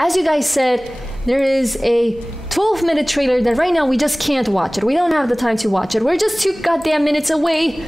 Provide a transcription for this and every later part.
as you guys said, there is a 12 minute trailer that right now we just can't watch it. We don't have the time to watch it. We're just two goddamn minutes away.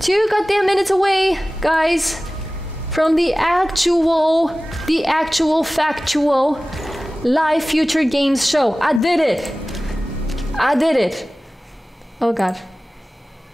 Two goddamn minutes away, guys, from the actual, the actual factual live future games show. I did it. I did it. Oh god.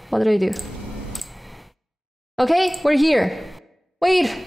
What did I do? Okay, we're here. Wait.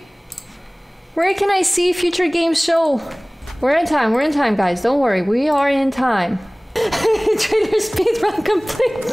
Where can I see future games show? We're in time, we're in time, guys. Don't worry, we are in time. Trailer speedrun complete.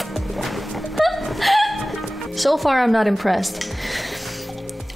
so far, I'm not impressed.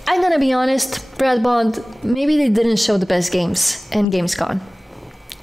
I'm gonna be honest, Brad Bond, maybe they didn't show the best games in Gamescom.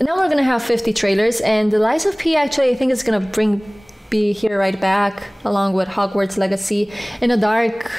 Now we're gonna have 50 trailers, and the Lies of P actually, I think it's gonna bring be here right back, along with Hogwarts Legacy in a dark.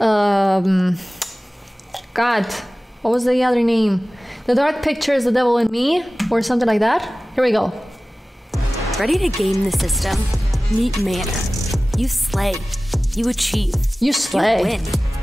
Um, God, what was the other name? The Dark Picture is the Devil in Me, or something like that. Here we go. Ready to game the system? Meet Mana. You slay. You achieve. You slay. You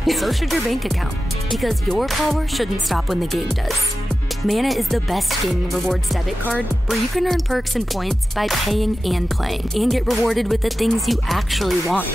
win. so should your bank account. Because your power shouldn't stop when the game does. Mana is the best gaming rewards debit card where you can earn perks and points by paying and playing and get rewarded with the things you actually want,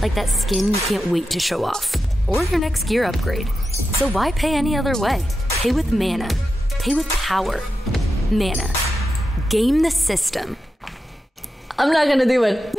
like that skin you can't wait to show off or your next gear upgrade. So why pay any other way? Pay with Mana. Pay with power. Mana. Game the system. I'm not gonna do it.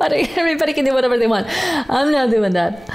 everybody can do whatever they want. I'm not doing that.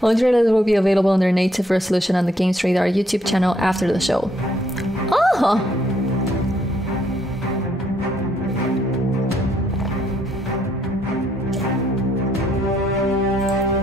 Trailers will be available in their native resolution on the Games Radar YouTube channel after the show. Oh!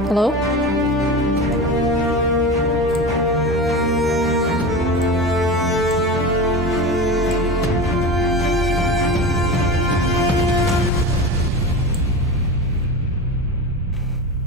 Hello?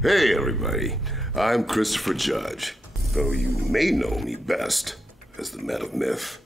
Hey, everybody. I'm Christopher Judge, though you may know me best as the Man of Myth,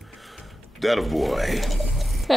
Data Boy,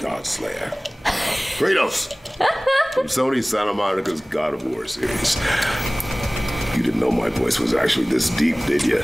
Godslayer, Kratos, from Sony Santa Monica's God of War series. You didn't know my voice was actually this deep, did you?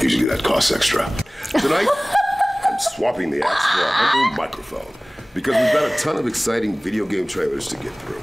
Usually that costs extra. Tonight, I'm swapping the axe for a humble microphone because we've got a ton of exciting video game trailers to get through.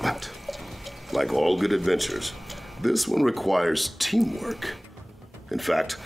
But like all good adventures, this one requires teamwork. In fact,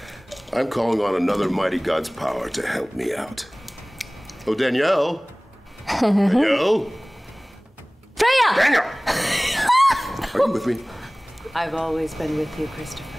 I'm calling on another mighty god's power to help me out. Oh, Danielle? Danielle? Freya! Daniel! Are you with me? I've always been with you, Christopher.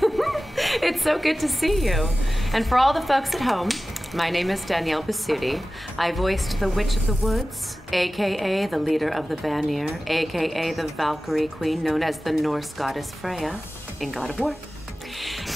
it's so good to see you. And for all the folks at home, my name is Danielle Bisutti. I voiced the Witch of the Woods, aka the leader of the Vanir, aka the Valkyrie queen known as the Norse goddess Freya in God of War.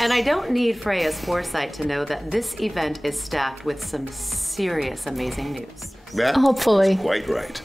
And I don't need Freya's foresight to know that this event is stacked with some serious amazing news. That Hopefully. is quite right.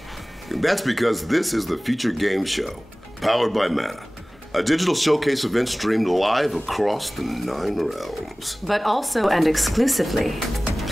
That's because this is the future game show, powered by Mana, a digital showcase event streamed live across the nine realms. But also and exclusively,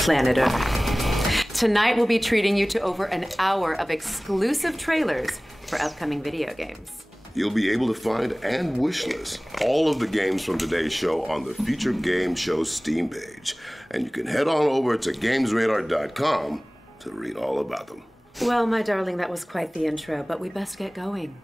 Planet Earth. Tonight we'll be treating you to over an hour of exclusive trailers for upcoming video games. You'll be able to find and wishlist all of the games from today's show on the Future Game Show Steam page. And you can head on over to GamesRadar.com to read all about them. Well, my darling, that was quite the intro, but we best get going.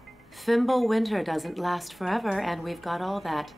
Fimbulwinter doesn't last forever, and we've got all that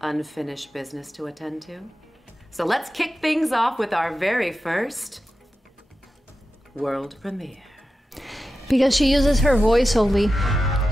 unfinished business to attend to. So let's kick things off with our very first world premiere. Because she uses her voice only.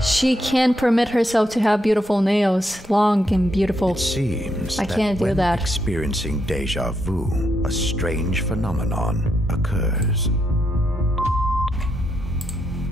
She can't permit herself to have beautiful nails, long and beautiful. It seems I that can't do when that. experiencing deja vu, a strange phenomenon occurs.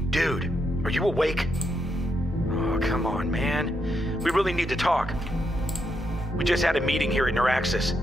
Dude, are you awake? Oh, come on, man. We really need to talk. We just had a meeting here at Neuraxis.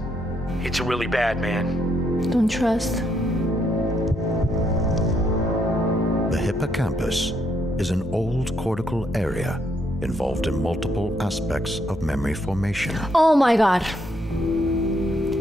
It's a really bad, man. Don't trust. The hippocampus is an old cortical area involved in multiple aspects of memory formation. Oh my god.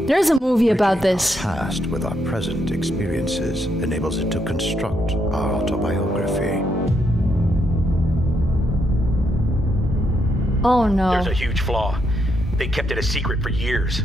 There's a movie about this. Our past with our present experiences enables it to construct our autobiography. Oh no. There's a huge flaw. They kept it a secret for years.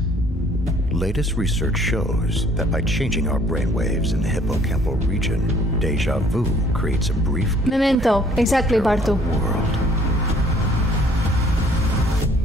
Latest research shows that by changing our brainwaves in the hippocampal region, deja vu creates a brief Memento. Exactly, Bartu. world.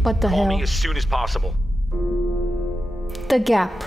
What the Call me as soon as possible. The gap.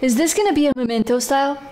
Is this gonna be a memento style?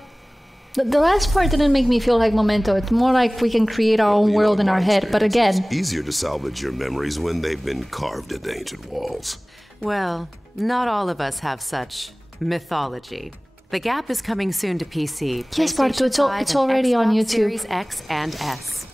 The, the last part didn't make me feel like memento. It's more like we can create our own world in our head. But again, it's easier to salvage your memories when they've been carved into ancient walls. Well, not all of us have such mythology. The Gap is coming soon to PC. Yes, Bartu, it's al- it's already on YouTube. Series X and S.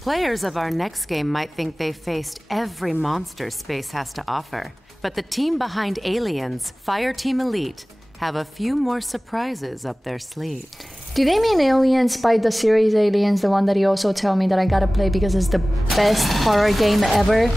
Players of our next game might think they faced every monster space has to offer, but the team behind Aliens, Fireteam Elite, have a few more surprises up their sleeve. do they mean Aliens by the series Aliens, the one that you also tell me that I gotta play because it's the best horror game ever?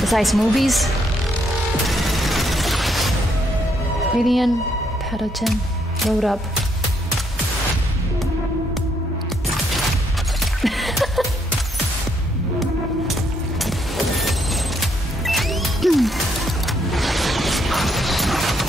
Besides movies? Alien pathogen. Load up.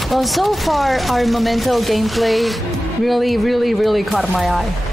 Well, so far, our Memento gameplay really, really, really caught my eye.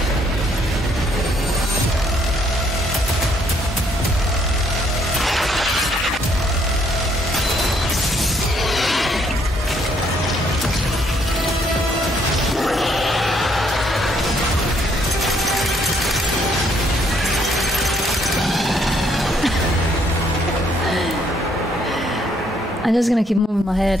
Just gonna keep moving my head.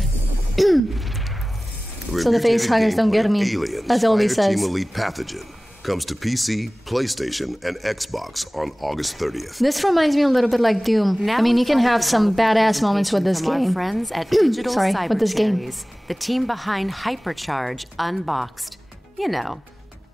So the face huggers don't get me, Aliens, as Oli Fireteam says. Elite Pathogen comes to PC, PlayStation, and Xbox on August 30th. This reminds me a little bit like Doom. Now I mean, you can have some badass moments with this game. Our friends at Digital Sorry, Cyber with this game. Cherries, the team behind Hypercharge Unboxed. You know,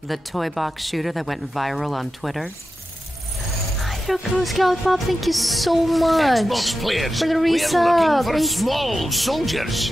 the toy box shooter that went viral on Twitter. Hydro Girl Scout Bob, thank you so much. Xbox players, For the we're looking for small soldiers.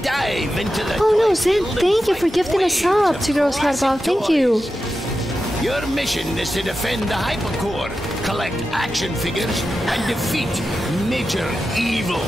Dive into the Oh no, Zen, thank you for gifting a sub to Girl Scout Bob. classic Thank you. Your mission is to defend the Hypercore, collect action figures, and defeat major evil.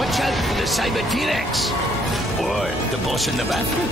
Watch out for the Cyber T-Rex, or the boss in the bathroom.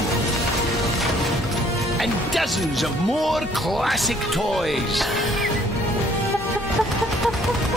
And dozens of more classic toys.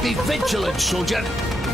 Be vigilant, soldier.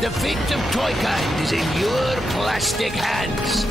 The fate of Toykind is in your plastic hands.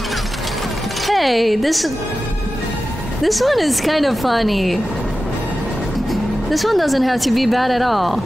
Hey, this this one is kind of funny. This one doesn't have to be bad at all.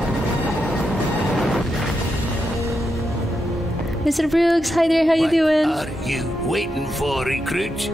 Mr. Brooks, hi there, how you What doing? are you waiting for, recruit?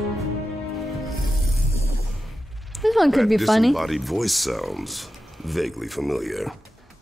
This one could be That funny. disembodied voice sounds vaguely familiar.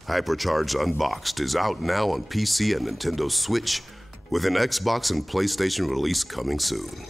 Hypercharge Unboxed is out now on PC and Nintendo Switch, with an Xbox and PlayStation release coming soon.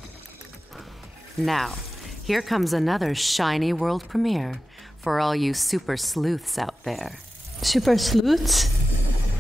Now, here comes another shiny world premiere for all you super sleuths out there. Super sleuths?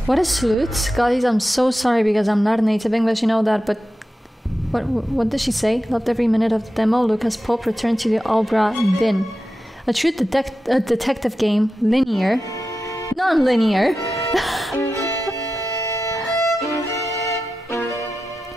What is sleuths? Guys, I'm so sorry because I'm not native English, you know that, but what what did she say? Loved every minute of the demo. Lucas Pope returned to the Obra Dinn. A true detect- a detective game, linear, non-linear.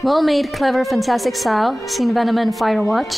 well made, clever, fantastic style. Seen Venom and Firewatch.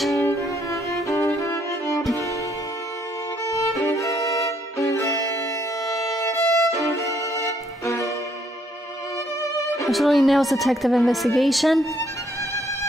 Absolutely nails detective investigation.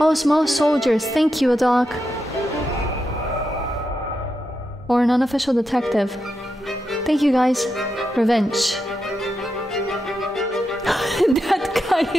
oh, small soldiers. Thank you, Doc. Or an unofficial detective. Thank you, guys. Revenge. that guy.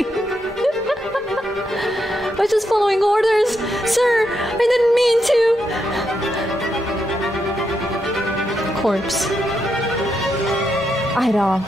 I was just following orders. Sir, I didn't mean to. Corpse. Ida.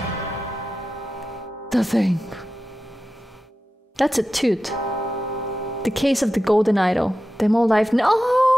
The thing. That's a toot. The case of the golden idol. Demo life. No. Oh!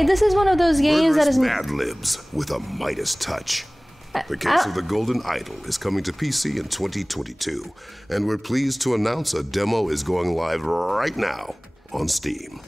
Hey, this is one of those games that Murderous is. Mad Libs with a Midas touch. Uh, the Case uh. of the Golden Idol is coming to PC in 2022, and we're pleased to announce a demo is going live right now on Steam.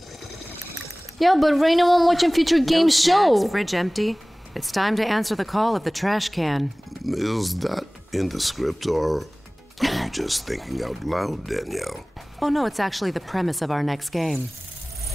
Yeah, but right now I'm watching Future Games Snacks, Show. Fridge empty. It's time to answer the call of the trash can. Is that in the script, or are you just thinking out loud, Danielle? Oh no, it's actually the premise of our next game.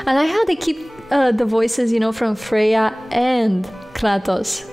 I like how they keep uh, the voices, you know, from Freya and Kratos.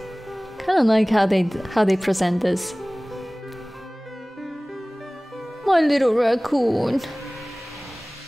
Kind of like how they how they present this. My little raccoon.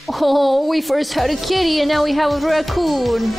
Oh, we first had a kitty and now we have a raccoon.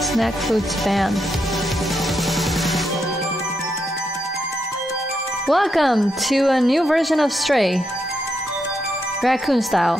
Snack food band. Welcome to a new version of Stray. Raccoon style.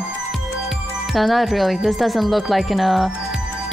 No, not really. This doesn't look like in a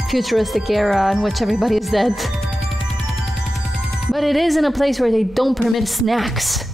futuristic era in which everybody is dead. But it is in a place where they don't permit snacks.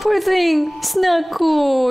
Poor thing,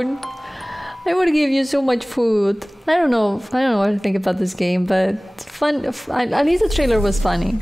I would give you so much food. I don't know. I don't know what to think about this game, but fun. At least the trailer was funny.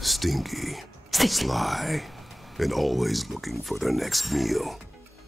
Stinky, sly, and always looking for their next meal.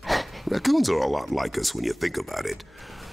Raccoons are a lot like us when you think about it.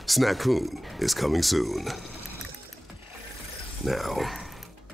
Snackoon is coming soon. Now,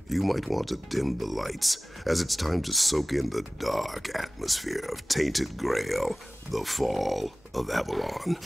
you might want to dim the lights, as it's time to soak in the dark atmosphere of Tainted Grail, the fall of Avalon.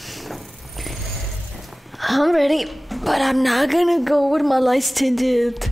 I'm ready, but I'm not gonna go with my lights tinted.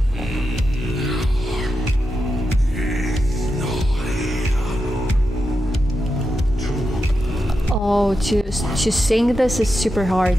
Oh, to to sing this is super hard.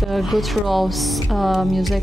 The guttural uh, music.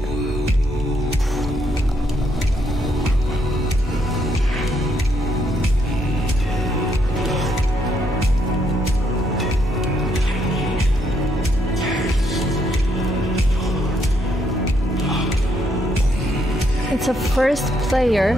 First player.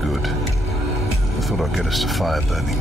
Good. I thought I'd get us to fire burning.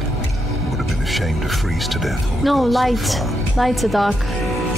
Would have been ashamed to freeze to death. No, got so light. Light's a doc.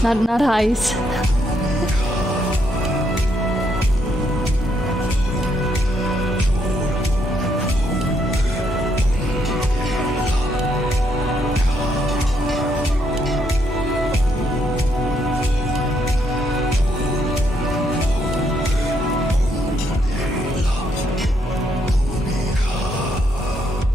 Not not eyes.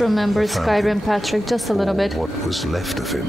Remember Skyrim, Patrick, just a little bit. What was left of him,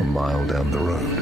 a mile down the road.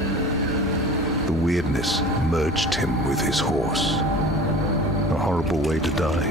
The weirdness merged him with his horse. A horrible way to die,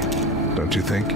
don't you think?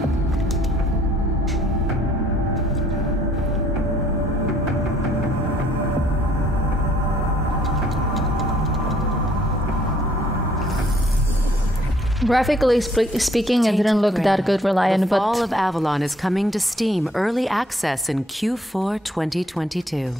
Graphically sp- speaking, it didn't look that good, Reliant, The but Fall of Avalon is coming to Steam early access in Q4 2022.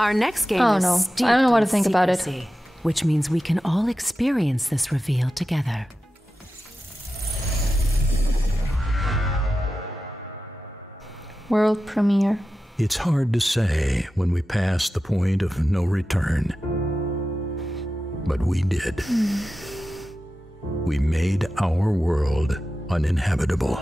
Our next game Oh, is no. I steeped don't know what in to think about it. secrecy, Which means we can all experience this reveal together. world premiere. It's hard to say when we passed the point of no return. But we did. Hmm. We made our world uninhabitable.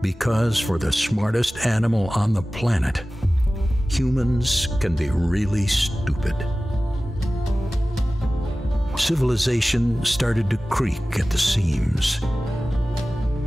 Because for the smartest animal on the planet, humans can be really stupid. Civilization started to creak at the seams.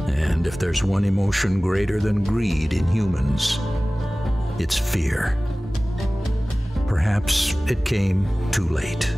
And if there's one emotion greater than greed in humans, it's fear. Perhaps it came too late,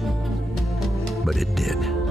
but it did.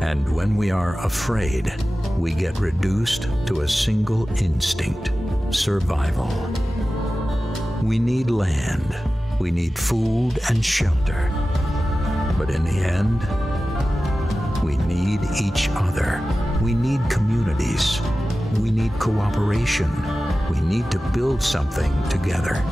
And when we are afraid, we get reduced to a single instinct survival. We need land, We need food and shelter. But in the end, we need each other. We need communities. We need cooperation. We need to build something together.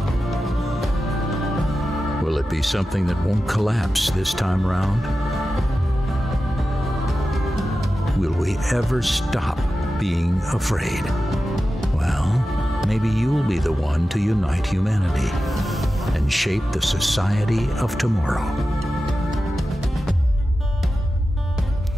Will it be something that won't collapse this time round? Will we ever stop being afraid? Well, maybe you'll be the one to unite humanity and shape the society of tomorrow.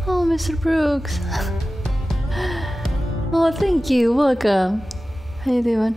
Oh, Mr. Brooks. oh, thank you. Welcome. How you doing?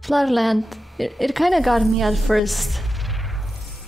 Floodland. It, it kind of got me at first.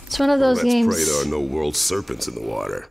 It's one of those Let's games. pray there are no world serpents in the water.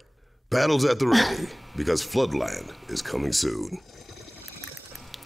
Battles at the ready, because Floodland is coming soon.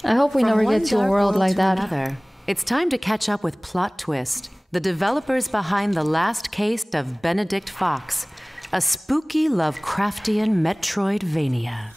I hope we From never get to a dark world like that. Another. It's time to catch up with Plot Twist, the developers behind the last case of Benedict Fox, a spooky Lovecraftian Metroidvania.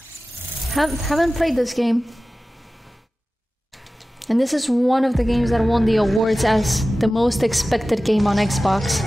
Have, haven't played this game. And this is one of the games that won the awards as the most expected game on Xbox.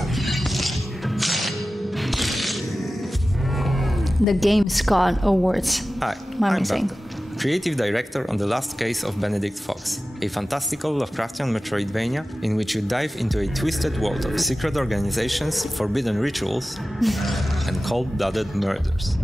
The Gamescom Awards. Hi, My I'm amazing. Creative director on the last case of Benedict Fox, a fantastical Lovecraftian Metroidvania in which you dive into a twisted world of secret organizations, forbidden rituals, and cold-blooded murders.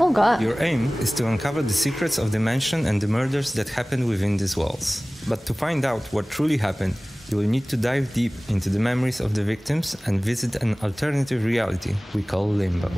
Oh god. Your aim is to uncover the secrets of the mansion and the murders that happen within these walls. But to find out what truly happened, you will need to dive deep into the memories of the victims and visit an alternative reality we call Limbo.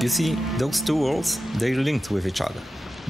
You see, those two worlds, they're linked with each other.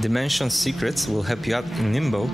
Dimension secrets will help you out in Limbo,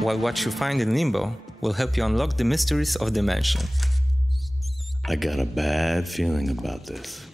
while what you find in Limbo will help you unlock the mysteries of dimension. I got a bad feeling about this.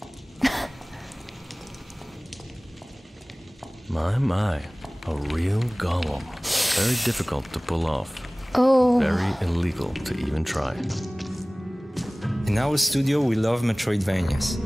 my, my. A real golem. Very difficult to pull off. Oh. Very illegal to even try. In our studio, we love Metroidvanias.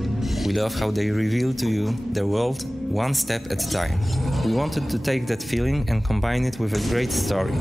We love how they reveal to you their world one step at a time. We wanted to take that feeling and combine it with a great story,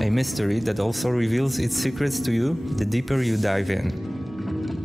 a mystery that also reveals its secrets to you the deeper you dive in.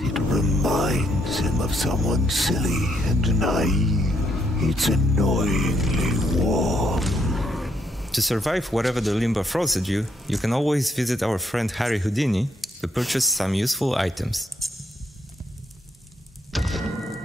It reminds him of someone silly and naive. It's annoyingly warm. To survive whatever the limbo throws at you, you can always visit our friend Harry Houdini to purchase some useful items.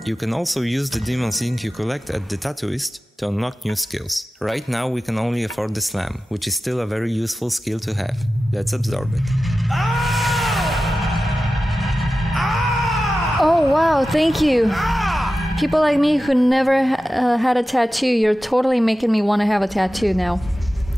You can also use the Demon's Ink you collect at the Tattooist to unlock new skills. Right now we can only afford the Slam, which is still a very useful skill to have. Let's absorb it. Oh wow, thank you. People like me who never uh, had a tattoo, you're totally making me want to have a tattoo now.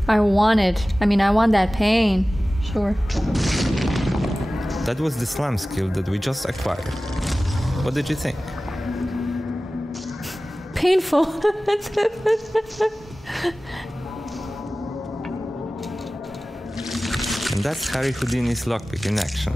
I want it. I mean, I want that pain. Sure. That was the Slam skill that we just acquired. What did you think? Painful. And that's Harry Houdini's lockpick in action.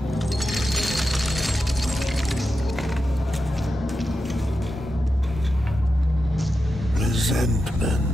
Resentment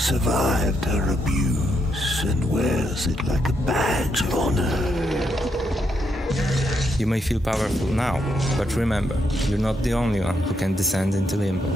survived her abuse and wears it like a badge of honor. You may feel powerful now, but remember, you're not the only one who can descend into limbo.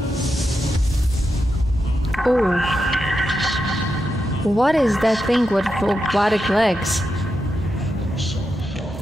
oh. What is that thing with robotic legs?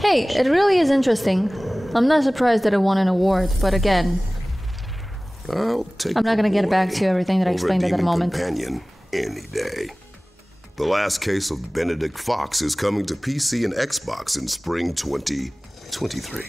Hey, it really is interesting. I'm not surprised that it won an award, but again, I'll take I'm not gonna the get back boy to everything that I explained at that moment. Companion any day. The last case of Benedict Fox is coming to PC and Xbox in spring 2023.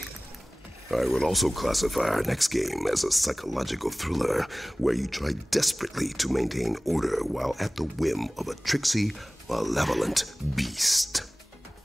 I will also classify our next game as a psychological thriller where you try desperately to maintain order while at the whim of a tricksy, malevolent beast.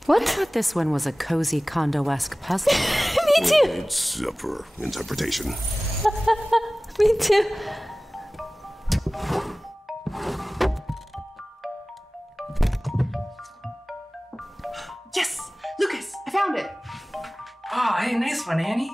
What? I thought this one was a cozy Kondo-esque puzzle. Me too. It's up for interpretation. Me too. found it. Oh, hey, nice one, Annie.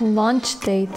Launch date.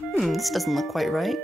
Hmm, this doesn't look quite right.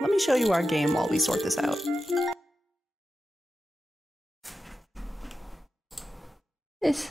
Let me show you our game while we sort this out. Is...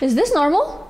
Is this normal?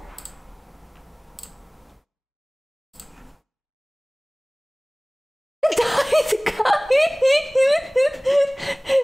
It died!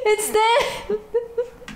it's them!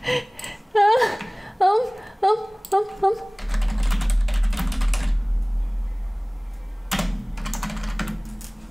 Uh, um, um, um, um.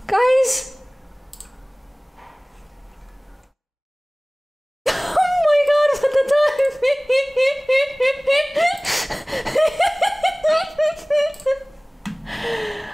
Guys. Oh my god, what the time?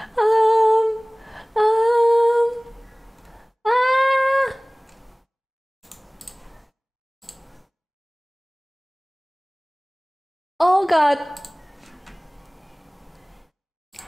God.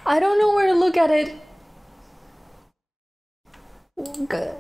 I don't know where to look at it. Good.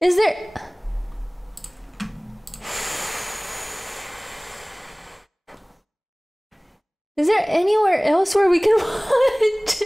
Is there Is there anywhere else where we can watch?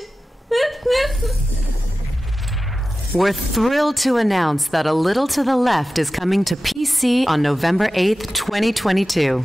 We're thrilled to announce that A Little to the Left is coming to PC on November 8th, 2022.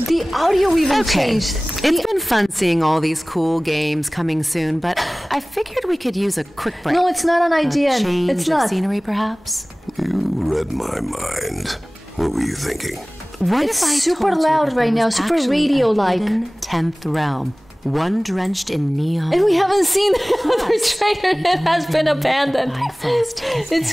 The audio even Okay. changed. It's been fun seeing all these cool games coming soon, but I figured we could use a quick break. No, it's not an idea. A IGN. change It's of not. scenery, perhaps. You read my mind. What were you thinking? What It's if I super told you loud that right now, super radio-like. Tenth realm, one drenched in neon. And we haven't seen the other trailer. It has been abandoned. It's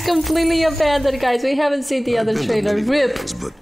completely abandoned, guys. We haven't seen the other Been to trailer. Rip. lands, but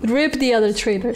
Rip the other trailer.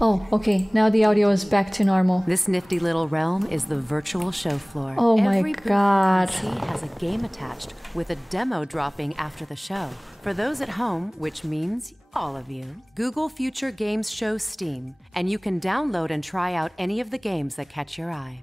Oh, okay. Now the audio is back to normal. This nifty little realm is the virtual show floor. Oh my Every booth God. you can has a game attached with a demo dropping after the show. For those at home, which means all of you, Google Future Games Show Steam, and you can download and try out any of the games that catch your eye.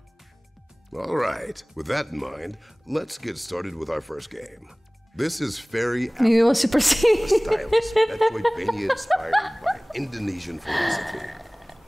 All right. With that in mind, let's get started with our first game. This is Fairy Maybe it was Super C. stylish Metroidvania inspired by Indonesian philosophy.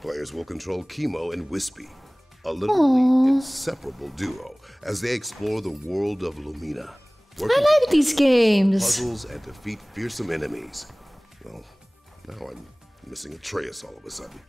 Players will control Chemo and Wispy, a literally inseparable duo, as they explore the world of Lumina. working I like these games. puzzles and defeat fearsome enemies. Well, now I'm missing Atreus all of a sudden.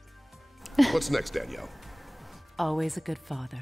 What's next, Danielle? Always a good father.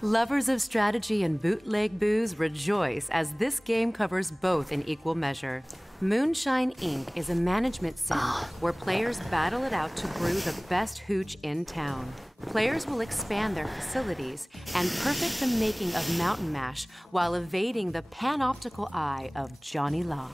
Lovers of strategy and bootleg booze rejoice as this game covers both in equal measure. Moonshine Inc. is a management sim where players battle it out to brew the best hooch in town. Players will expand their facilities and perfect the making of Mountain Mash while evading the panoptical eye of Johnny Law.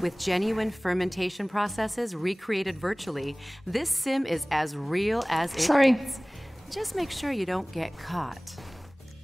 With genuine fermentation processes recreated virtually, this sim is as real as it Sorry. gets. Just make sure you don't get caught.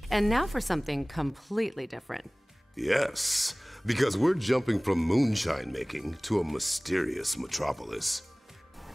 And now for something completely different. Yes, because we're jumping from moonshine making to a mysterious metropolis.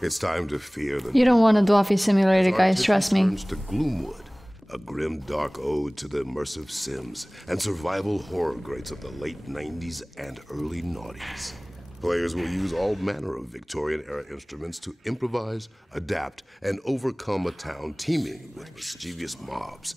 It's time to fear the You don't want a Dwarfy simulator, guys. Trust me. turns to Gloomwood, a grim dark ode to the immersive sims and survival horror greats of the late 90s and early noughties. Players will use all manner of Victorian era instruments to improvise, adapt, and overcome a town teeming with mischievous mobs.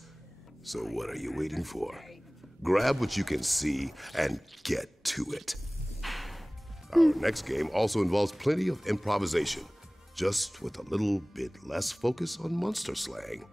So what are you waiting for? Grab what you can see and get to it. Our hmm. next game also involves plenty of improvisation, just with a little bit less focus on monster slang.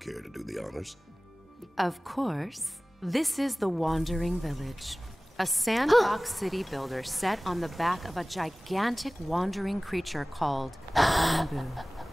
Care to do the honors? Of course, this is the Wandering Village, a sandbox city builder set on the back of a gigantic wandering creature called Onbu.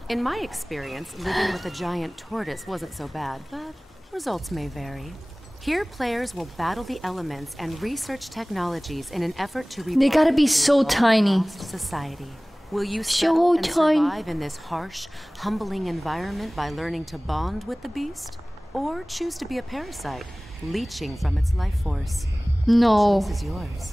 In my experience, living with a giant tortoise wasn't so bad, but results may vary. Here, players will battle the elements and research technologies in an effort to They gotta be so tiny. lost society. Will you So and survive in this harsh, humbling environment by learning to bond with the beast? Or choose to be a parasite, leeching from its life force? No. This is yours.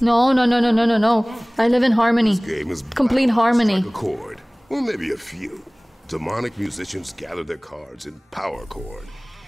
No, no, no, no, no, no, no. I live in harmony. Game is Complete harmony. Strike a chord, or maybe a few. Demonic musicians gather their cards in Power Chord,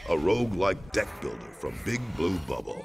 a rogue-like deck builder from Big Blue Bubble.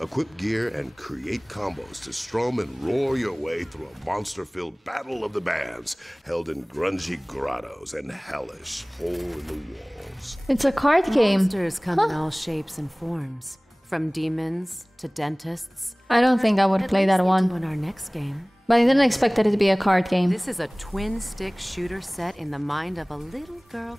Equip gear and create combos to strum and roar your way through a monster-filled battle of the bands held in grungy grottos and hellish hole-in-the-walls. It's a card game. Monsters come in all shapes and forms, from demons to dentists. I don't think I would At play that one. In our next game, But I didn't expect it to be a card game. This is a twin stick shooter set in the mind of a little girl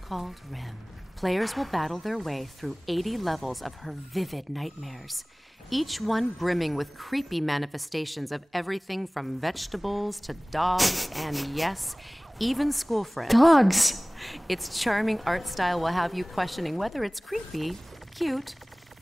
called Rem. Players will battle their way through 80 levels of her vivid nightmares, each one brimming with creepy manifestations of everything from vegetables to dogs and, yes, even school friends. Dogs! Its charming art style will have you questioning whether it's creepy, cute,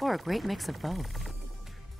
or a great mix of both.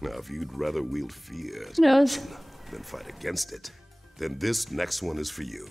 Now, if you'd rather wield fear knows? than fight against it, then this next one is for you.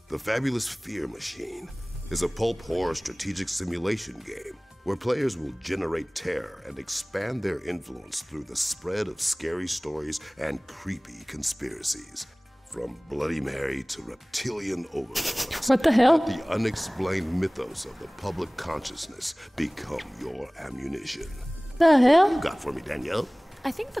The Fabulous Fear Machine is a pulp horror strategic simulation game where players will generate terror and expand their influence through the spread of scary stories and creepy conspiracies. From Bloody Mary to reptilian overlords. What the hell? The unexplained mythos of the public consciousness become your ammunition. The hell? You got for me, Danielle? I think the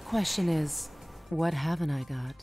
question is what haven't I got?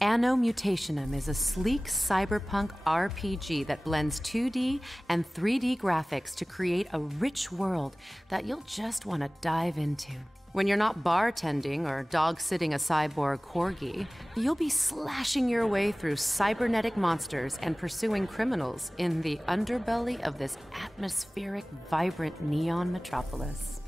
Anno Mutationum is a sleek cyberpunk RPG that blends 2D and 3D graphics to create a rich world that you'll just want to dive into. When you're not bartending or dog sitting a cyborg corgi, you'll be slashing your way through cybernetic monsters and pursuing criminals in the underbelly of this atmospheric, vibrant neon metropolis.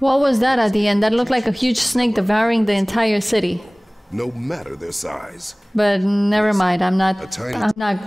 What was that at the end? That looked like a huge snake devouring the entire city. No matter their size. But never mind. I'm not. I'm not.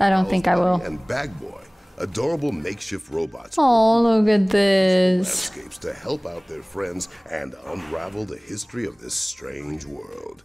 I don't think I will. And Bag Boy, adorable makeshift robots Oh, look at this. landscapes to help out their friends and unravel the history of this strange world.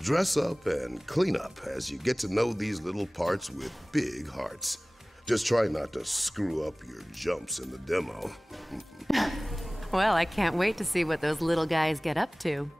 Dress up and clean up as you get to know these little parts with big hearts. Just try not to screw up your jumps in the demo. Well, I can't wait to see what those little guys get up to.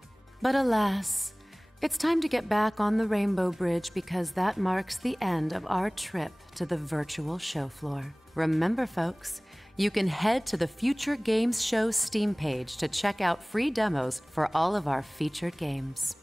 But alas, it's time to get back on the Rainbow Bridge because that marks the end of our trip to the virtual show floor. Remember, folks, you can head to the Future Games Show Steam page to check out free demos for all of our featured games.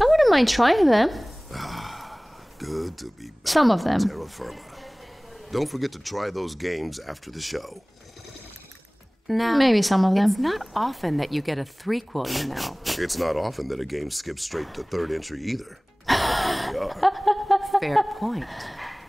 I wouldn't mind trying them. Good to be back Some of them. Terra Firma. Don't forget to try those games after the show. Now, Maybe some of them. It's not often that you get a threequel, you know. It's not often that a game skips straight to third entry either. We are. Fair point.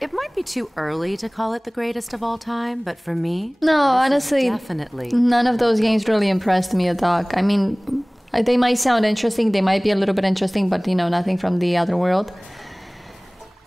It might be too early to call it the greatest of all time, but for me, No, honestly, definitely. none of those games really impressed me, a dog. I mean, they might sound interesting, they might be a little bit interesting, but you know, nothing from the other world.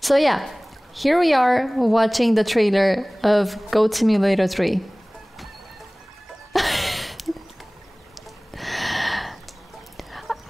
So yeah, here we are watching the trailer of Goat Simulator 3.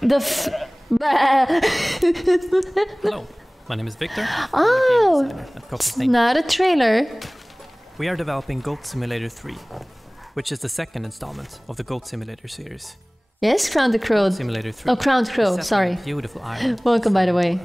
The f- Hello, my name is Victor. Oh, it's not a trailer. We are developing Goat Simulator 3, which is the second installment of the Goat Simulator series. Yes, Crown the Crow. Simulator 3. Oh, Crown Crow, sorry. Beautiful island. Welcome, by the way.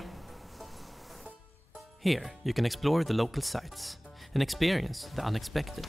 Here, you can explore the local sites and experience the unexpected.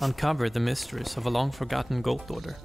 Uncover the mysteries of a long forgotten goat order.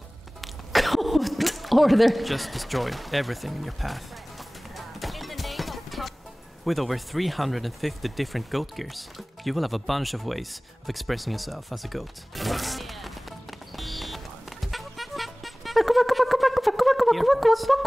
Order. Just destroy everything in your path. With over 350 different goat gears, you will have a bunch of ways of expressing yourself as a goat.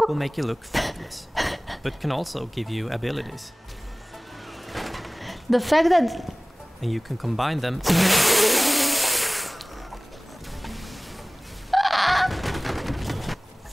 Will make you look fabulous, but can also give you abilities, The fact that and you can combine them.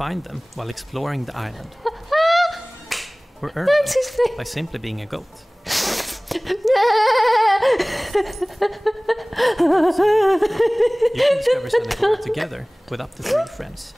Find them while exploring the island. Or earn them by simply being a goat. You can discover San Angora together with up to three friends.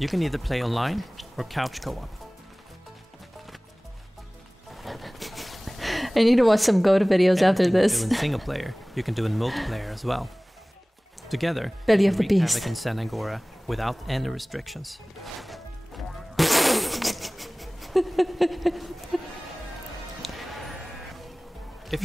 You can either play online or couch co-op. I need to watch some goat videos after Everything you this. do in single player, you can do in multiplayer as well. Together, Belly of the beast. havoc in San Angora without any restrictions.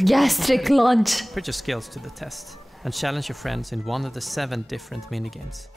Gastric launch. Put your skills to the test and challenge your friends in one of the seven different minigames.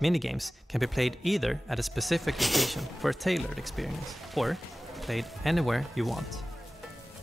Minigames can be played either at a specific location for a tailored experience, or played anywhere you want.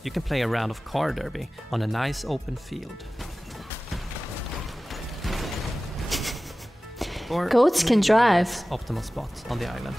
You can play a round of car derby on a nice open field. Or Goats can drive. optimal spot on the island.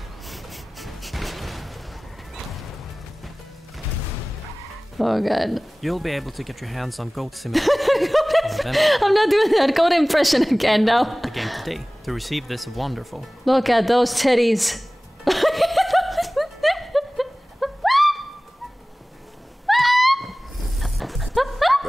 Oh god. You'll be able to get your hands on Goat Simulator I'm not doing that goat impression again now. the game today to receive this wonderful Look at those titties.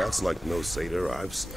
That's like no satyr I've seen.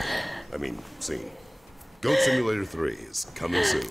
I mean, seen. Goat Simulator 3 is coming soon.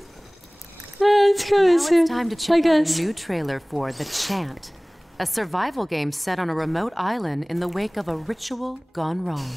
It's coming Now soon. it's time to check out guess. a new trailer for The Chant, a survival game set on a remote island in the wake of a ritual gone wrong.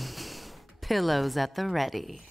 Pillows at the ready.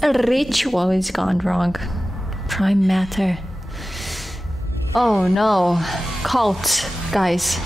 A ritual is gone wrong. Prime matter. Oh no. Cult, guys.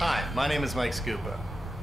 Hi, my name is Mike Skupa.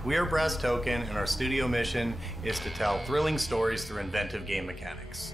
We are Brass Token, and our studio mission is to tell thrilling stories through inventive game mechanics.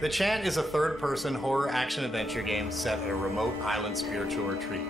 The Chant is a third person horror action adventure game set at a remote island spiritual retreat.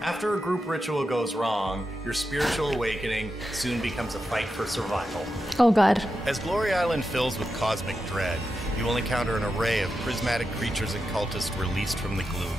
After a group ritual goes wrong, your spiritual awakening soon becomes a fight for survival. Oh god. As Glory Island fills with cosmic dread, you will encounter an array of prismatic creatures and cultists released from the gloom.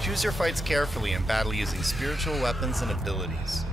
Choose your fights carefully and battle using spiritual weapons and abilities.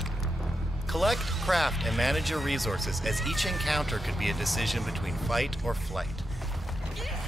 Collect, craft, and manage your resources as each encounter could be a decision between fight or flight.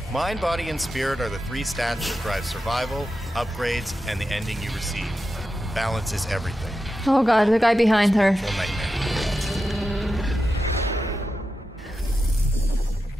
Mind, body, and spirit are the three stats that drive survival, upgrades, and the ending you receive. Balance is everything. Oh god, the guy behind her.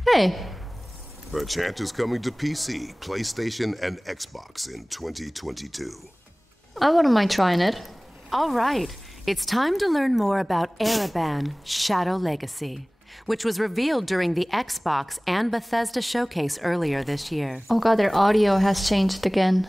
Hey. The Chant is coming to PC, PlayStation, and Xbox in 2022. I wouldn't mind trying it. All right, it's time to learn more about Ereban Shadow Legacy, which was revealed during the Xbox and Bethesda showcase earlier this year. Oh god, their audio has changed again.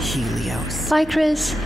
Helios. Bye, Chris.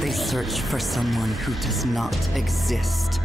They search for someone who does not exist.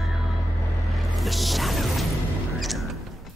The Shadow.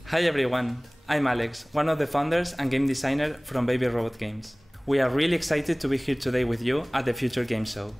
Hi everyone, I'm Alex, one of the founders and game designer from Baby Robot Games. We are really excited to be here today with you at the Future Game Show.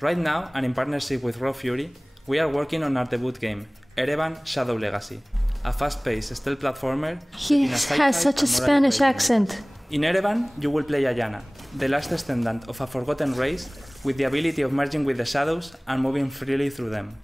Right now, and in partnership with Raw Fury, we are working on our debut game, Ereban Shadow Legacy, a fast-paced stealth platformer. He in a sci-fi has such a Spanish accent. In Ereban, you will play Ayana, the last descendant of a forgotten race with the ability of merging with the shadows and moving freely through them.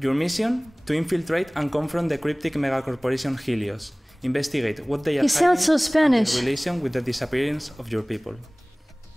Your mission? To infiltrate and confront the cryptic megacorporation Helios. Investigate what they are sounds so Spanish. their relation with the disappearance of your people.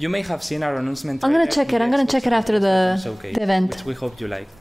You may have seen our announcement I'm gonna check it. I'm gonna check it after the, showcase, the event. which we hope you liked.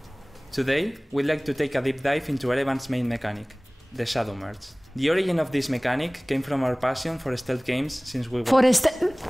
Today, we'd like to take a deep dive into Ereban's main mechanic, the Shadow Merge. The origin of this mechanic came from our passion for stealth games since we were For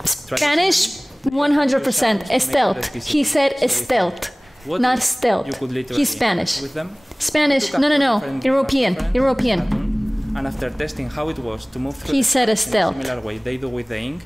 Spanish, 100%. Stealth. He said stealth, What not stealth. you could literally He's Spanish. with them? Spanish. No, no, no. European. European. And after testing how it was to move through He the said text in a similar way they do with the ink,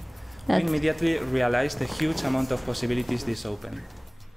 we immediately realized the huge amount of possibilities this opened.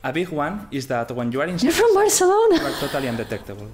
A big one is that when you are in You're from Barcelona. you are totally undetectable.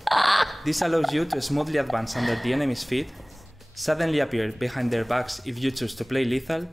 this allows you to smoothly advance under the enemy's feet, suddenly appear behind their backs if you choose to play lethal,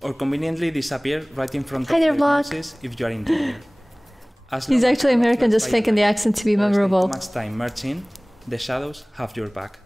or conveniently disappear right in front Hi of their noses if you are in danger. As He's actually American, just faking the accent to be memorable. much time merging, the shadows have your back.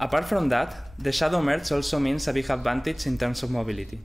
Apart from that, the shadow merge also means a big advantage in terms of mobility.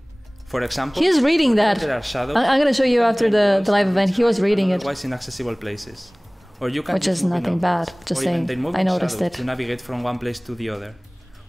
For example, He is reading that. I'm gonna show you after the, the live event. He was reading it. otherwise inaccessible places. Or you can Which is nothing bad, just saying. I noticed it. To navigate from one place to the other.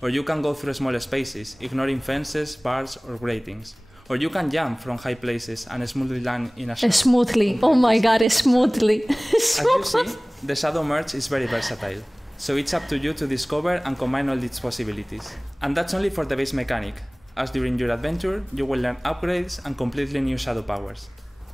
Or you can go through small spaces, ignoring fences, bars, or gratings. Or you can jump from high places and smoothly land in a shadow. smoothly. Oh my god, smoothly. As you see, the shadow merge is very versatile. So it's up to you to discover and combine all its possibilities. And that's only for the base mechanic, as during your adventure you will learn upgrades and completely new shadow powers.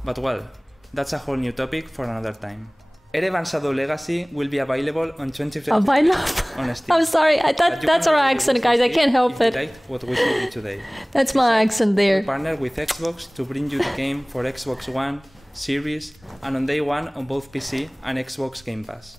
But well, that's a whole new topic for another time. Ereban Shadow Legacy will be available on 25th Oh, on Steam. I'm sorry. I, that, that's our accent, guys. I can't help it. what we showed you today. That's my accent there. We partner with Xbox to bring you the game for Xbox One, Series, and on day one on both PC and Xbox Game Pass.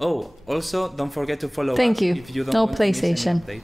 Oh, also don't forget to follow Thank us you. if you don't No want to miss PlayStation.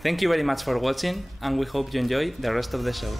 Thank you very much for watching, and we hope you enjoy the rest of the show.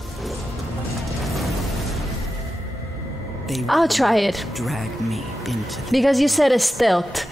They I'll try it. drag me into the Because you said it's stealth.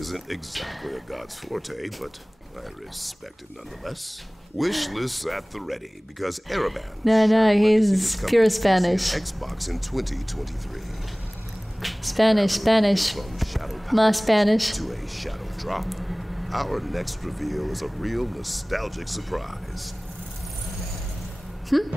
Isn't exactly a god's forte, but I respect it nonetheless. Wish lists at the ready because Ereban no, no, he's pure Spanish. Xbox in 2023. Spanish, Spanish. My Spanish. To a shadow drop. Our next reveal is a real nostalgic surprise. Hmm?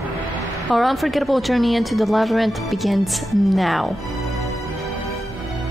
Our unforgettable journey into the labyrinth begins now.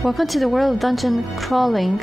Welcome to the world of dungeon crawling.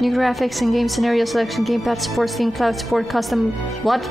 New graphics and game scenario selection, gamepad support, Steam Cloud support, custom. What?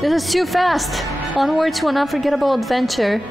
This is too fast! Onward to an unforgettable adventure.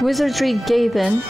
Wizardry Gaiden.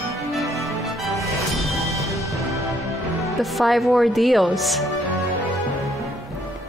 The Five Ordeals.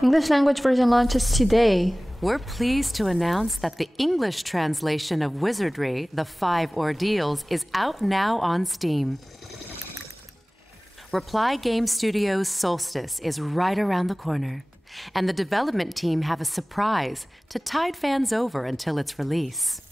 English language version launches today. We're pleased to announce that the English translation of Wizardry, The Five Ordeals, is out now on Steam. Reply Game Studios' Soulstice is right around the corner, and the development team have a surprise to tide fans over until its release.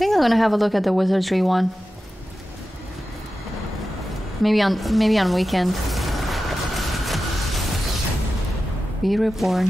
I think I'm gonna have a look at the wizardry one. Maybe on maybe on weekend. Be reborn.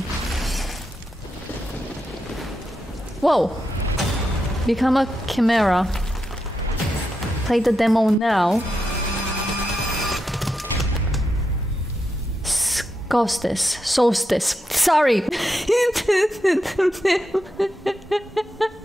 Whoa! Become a chimera. Play the demo now. Solstice. Solstice. Sorry.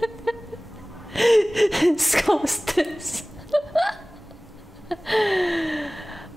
Solstice.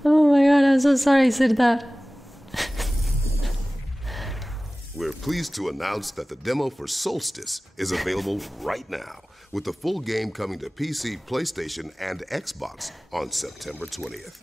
oh my god, I'm so sorry I said that. We're pleased to announce that the demo for Soulstice is available right now, with the full game coming to PC, PlayStation, and Xbox on September 20th.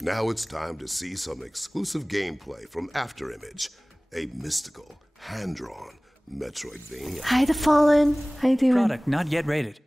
Now it's time to see some exclusive gameplay from Afterimage, a mystical, hand-drawn Metroidvania. Hi, The Fallen. How you doing? Product not yet rated.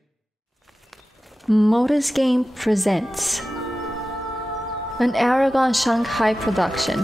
Modus Game presents an Aurogon Shanghai production.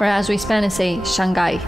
Or as we Spanish say, Shanghai.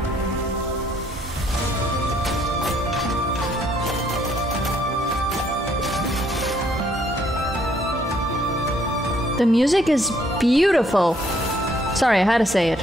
The music is beautiful. Sorry, I had to say it.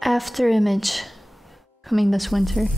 After Image coming this winter.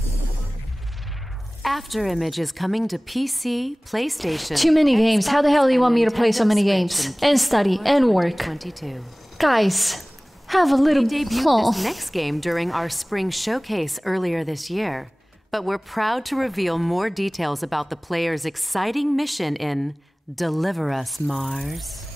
After Image is coming to PC, PlayStation. Too many games. How the hell do you want me to play so many games? And study and work. 22. Guys, have a little We debuted oh. this next game during our spring showcase earlier this year, but we're proud to reveal more details about the player's exciting mission in Deliver Us, Mars.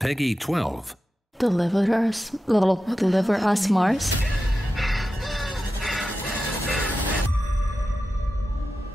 PEGI 12. Deliver us, little deliver us Mars.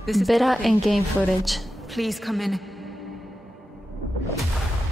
This is Beta and game footage. Please come in.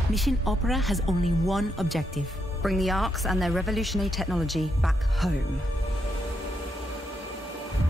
Mission Opera has only one objective. Bring the Arks and their revolutionary technology back home.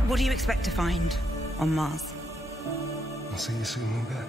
What do you expect to find on Mars? I'll see you soon, Luca.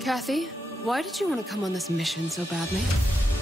Kathy, why did you want to come on this mission so badly?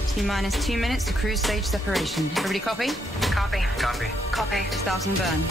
T minus two minutes to cruise stage separation. Everybody copy? Copy. Copy. Copy. Starting burn.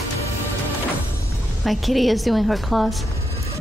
My kitty is doing her claws.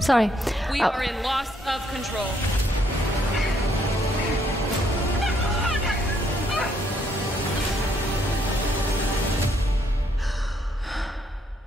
Sorry. We Oh, are in loss of control.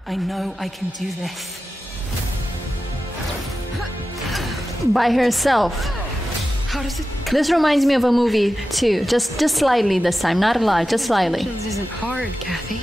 I know I can do this. by herself. How does it? This reminds me of a movie too. Just just slightly this time, not a lot, just slightly. This isn't hard, Kathy.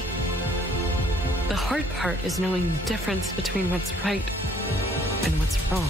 The hard part is knowing the difference between what's right and what's wrong.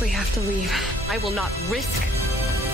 We have to leave. I will not risk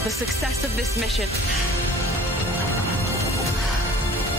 the success of this mission.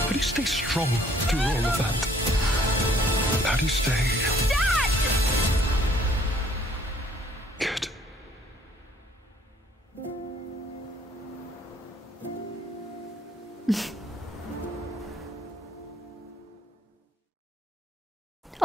How do you stay strong through all of that? How do you stay?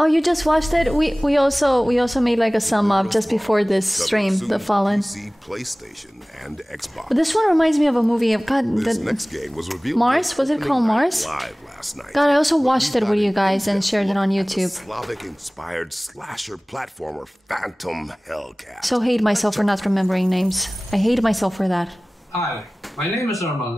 Oh, you just watched it? We we also we also made like a sum up just before this stream, The Fallen. PC, PlayStation, and Xbox. But this one reminds me of a movie of God. This the- next game was revealed Mars? Was it called Mars? Live last night. God, I also watched it with you guys and shared it on The YouTube. Slavic-inspired slasher platformer Phantom Hellcat. So hate myself for not remembering names. I hate myself for that. Hi, my name is Norman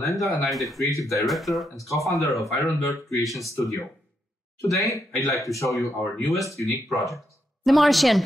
Lenda and I'm the creative director and co-founder of Ironbird Creation Studio. Today, I'd like to show you our newest unique project. The Martian.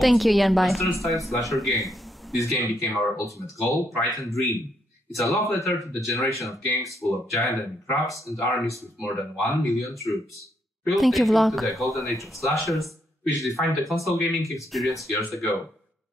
Thank you, Yan Bai. Western style slasher game. This game became our ultimate goal, pride and dream. It's a love letter to the generation of games full of giant enemy crabs and armies with more than 1 million troops. We'll Thank take you, Vlog. to the golden age of slashers, which defined the console gaming experience years ago.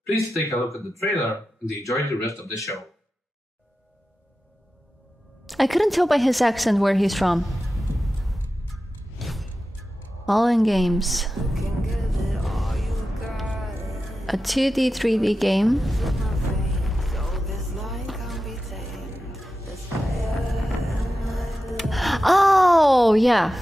Please take a look at the trailer and enjoy the rest of the show. I couldn't tell by his accent where he's from. Fallen Games. A 2D, 3D game. Oh, yeah.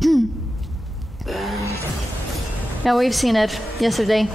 yeah, we've seen it yesterday.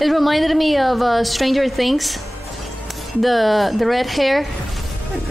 It reminded me of uh, Stranger Things. The the red hair,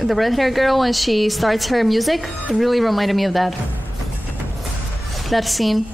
the red hair girl when she starts her music. It really reminded me of that. That scene.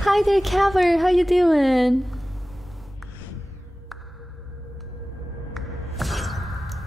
Hi there, Caver. How you doing?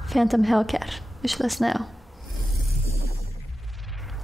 Phantom Hellcat. Wishless now.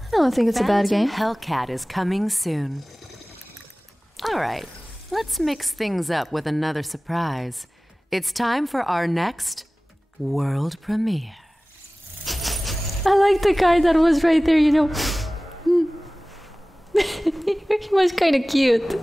I don't think it's a bad game. Hellcat is coming soon. All right, let's mix things up with another surprise. It's time for our next world premiere. I like the guy that was right there, you know. he was kind of cute.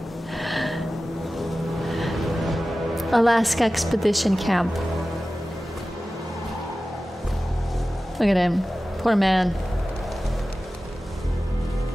Alaska Expedition Camp. Look at him. Poor man.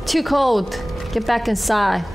Too cold. Get back inside.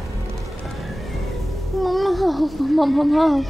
Mom, mom, mom, mom.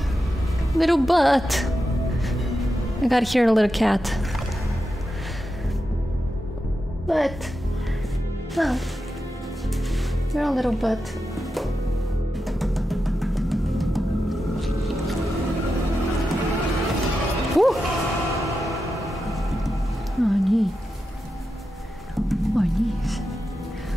Little butt. I gotta hear a little cat. But. Oh. You're a little butt.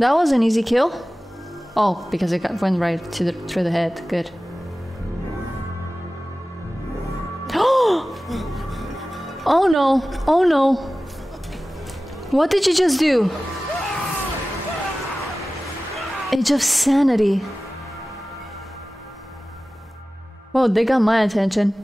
That was an easy kill. Oh, because it got, went right to the through the head. Good. oh no! Oh no! What did you just do? Age of Sanity. Well, they got my attention.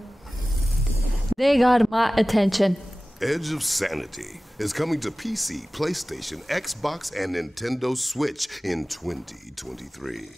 They got my attention. Edge of Sanity is coming to PC, PlayStation, Xbox, and Nintendo Switch in 2023.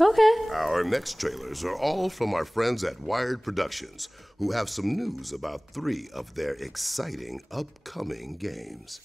Okay. Our next trailers are all from our friends at Wired Productions, who have some news about three of their exciting upcoming games.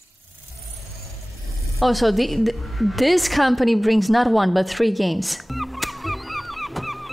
Oh, so the, the, this company brings not one but three games.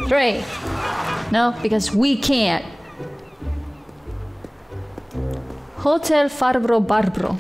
Three. No, because we can't. Hotel Farbro Barbro.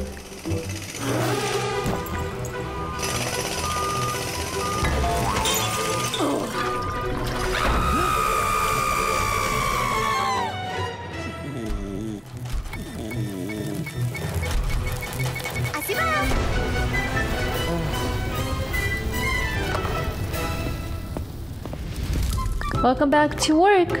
Welcome back to work.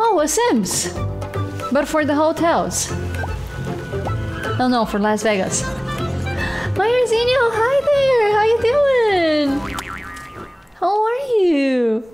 Oh, a Sims. But for the hotels. Oh no, for Las Vegas. Myerzinho, hi there. How you doing? How are you?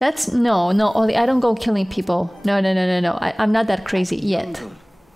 That's no, no, Ollie. I don't go killing people. No, no, no, no, no. I, I'm not that crazy yet.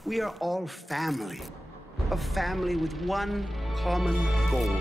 We are all family. A family with one common goal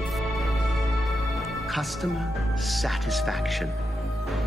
customer satisfaction.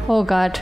Oh god.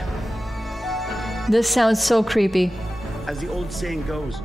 This sounds so creepy. As the old saying goes,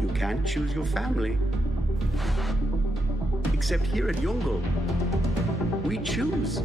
you can't choose your family. Except here at Jüngle, we choose.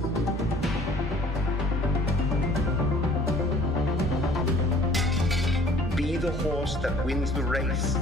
Be the horse that wins the race.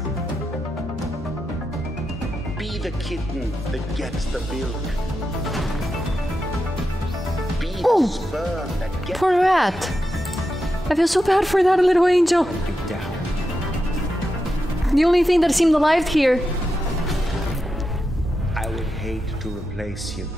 Be the kitten that gets the milk. Be the Oh, sperm that gets Poor rat. I feel so bad for that little angel. The only thing that seemed alive here. I would hate to replace you.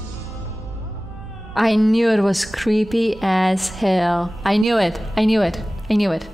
I knew it was creepy as hell. I knew it. I knew it. I knew it.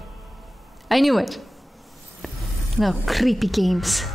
I knew it. No, creepy games.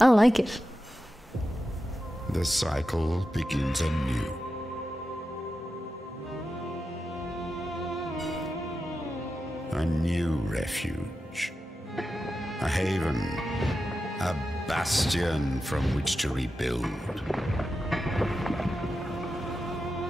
I don't like it. The cycle begins anew. A new refuge. A haven. A bastion from which to rebuild.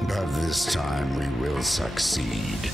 But this time we will succeed.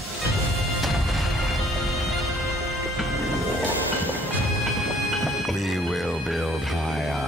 We will build higher.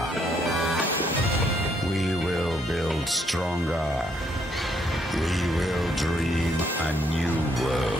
We will build stronger. We will dream a new world.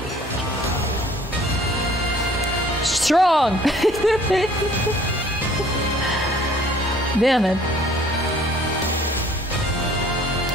Strong! Damn it.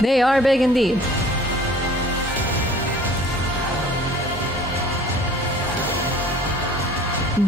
They are big indeed.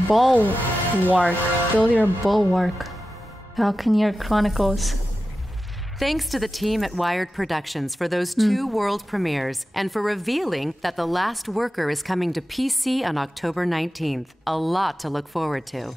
Bulwark. Build your bulwark. Falconeer Chronicles. Thanks to the team at Wired Productions for those two hmm. world premieres and for revealing that The Last Worker is coming to PC on October 19th. A lot to look forward to.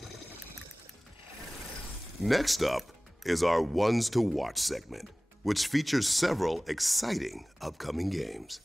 Next up is our Ones to Watch segment, which features several exciting upcoming games.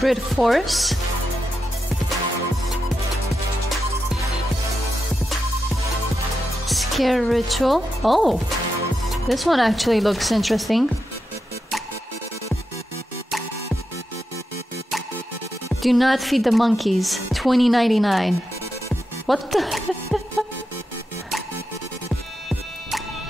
Grid Force. Scare Ritual. Oh, this one actually looks interesting. Do not feed the monkeys. 2099. What the?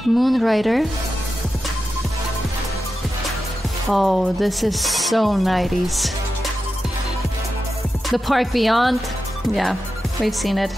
Moonrider. Oh, this is so 90s. The Park Beyond. Yeah, we've seen it.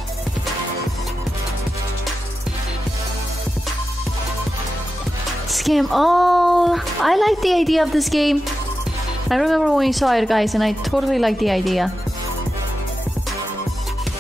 Scam. Oh, I like the idea of this game. I remember when we saw it, guys, and I totally like the idea.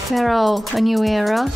Pharaoh, a new era.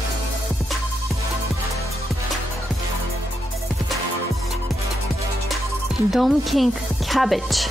Dome King Cabbage.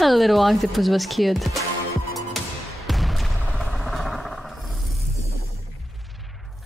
A little octopus was cute.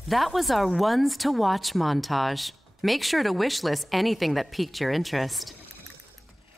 That was our ones to watch montage. Make sure to wishlist anything that piqued your interest.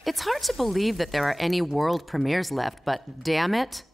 It's hard to believe that there are any world premieres left, but damn it,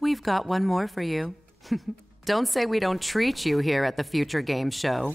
we've got one more for you. don't say we don't treat you here at the Future Game Show.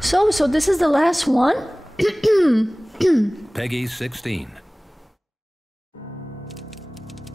So, so this is the last one? PEGI 16.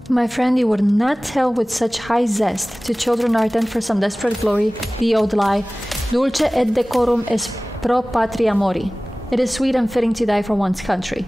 My friend, you would not tell with such high zest to children ardent for some desperate glory the old lie, dulce et decorum est pro patria mori. It is sweet and fitting to die for one's country.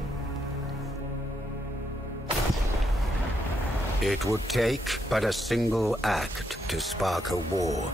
It would take but a single act to spark a war,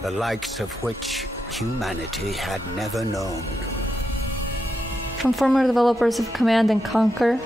the likes of which humanity had never known. From former developers of Command and Conquer.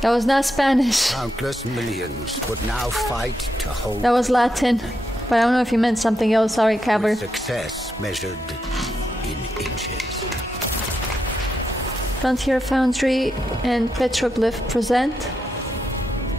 That was not Spanish. Countless millions would now fight to hold That was Latin. But I don't know if you meant something else. Sorry, Caber. success measured in inches. Frontier Foundry and Petroglyph present.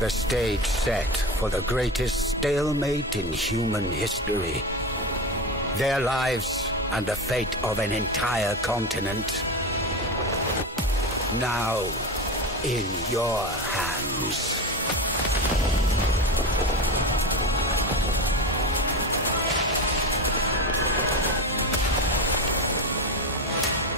The stage set for the greatest stalemate in human history. Their lives and the fate of an entire continent. Now, in your hands.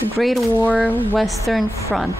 The Great War Western Front.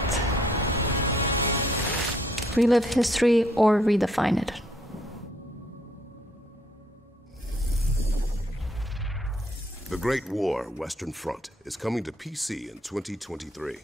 Relive history or redefine it. The Great War Western Front is coming to PC in 2023.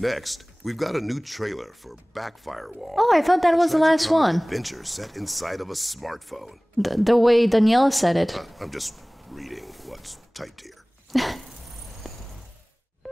Next, we've got a new trailer for Backfirewall. Oh, I thought that was the last one. Adventure set inside of a smartphone. The, the way Daniela said it. Uh, I'm just reading what's typed here.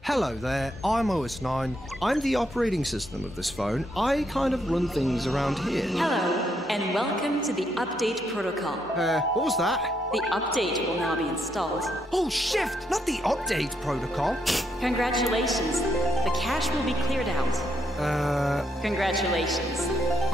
Hello there, I'm OS9. I'm the operating system of this phone. I kind of run things around here. Hello, and welcome to the update protocol. Uh, what was that? The update will now be installed. Oh, shift! Not the update protocol. Congratulations. The cache will be cleared out. Uh. Congratulations.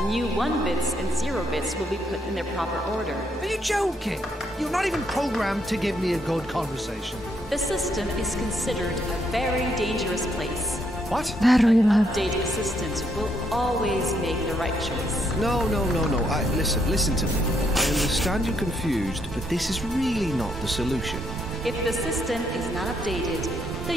New 1 bits and 0 bits will be put in their proper order. Are you joking? You're not even programmed to give me a good conversation. The system is considered a very dangerous place. What? Battery low. Update assistant will always make the right choice. No, no, no, no. I, listen, listen to me. I understand you're confused, but this is really not the solution. If the system is not updated, the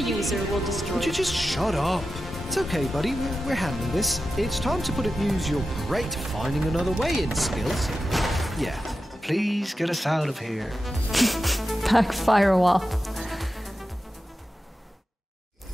user will destroy. Would you just shut up? It's okay, buddy. We're, we're handling this. It's time to put it use your great finding another way in skills. Yeah. Please get us out of here. Backfirewall.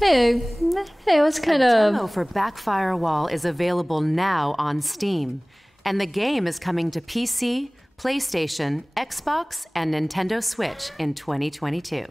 Hey, hey, what's kind a of demo for Backfirewall is available now on Steam, and the game is coming to PC, PlayStation, Xbox, and Nintendo Switch in 2022.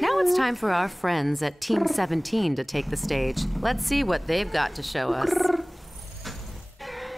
Now it's time for our friends at Team 17 to take the stage. Let's see what they've got to show us.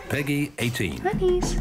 PEGI 18. Honey's.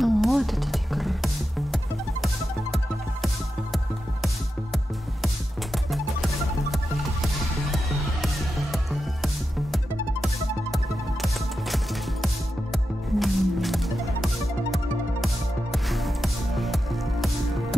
Oh,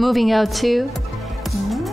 Moving out to mm-hmm.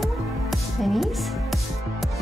Denise.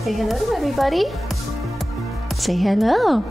Say hello to everybody. Say hello.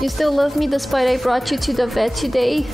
You still love me despite I brought you to the vet today?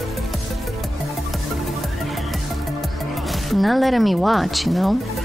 Not letting me watch, you know?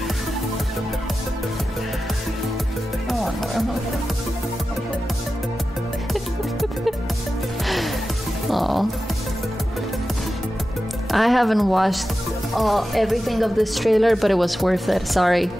Haven't watched all everything of this trailer, but it was worth it. Sorry.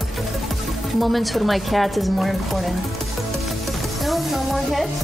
Moments with my cat is more important. No, no more hits?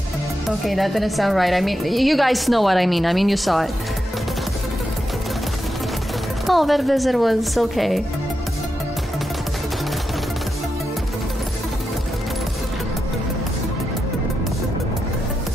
Okay, that didn't sound right. I mean, you guys know what I mean. I mean, you saw it. Oh, that visit was okay.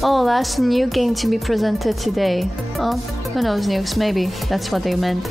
Oh, last new game to be presented today. Oh, who knows, nukes? Maybe that's what they meant.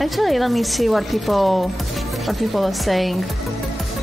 Actually, let me see what people what people are saying.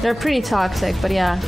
They're pretty toxic, but yeah.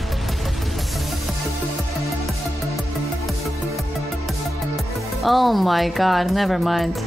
Oh my god, never mind.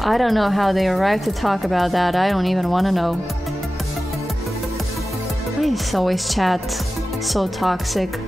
I don't know how they arrived to talk about that. I don't even want to know. Why is always chat so toxic?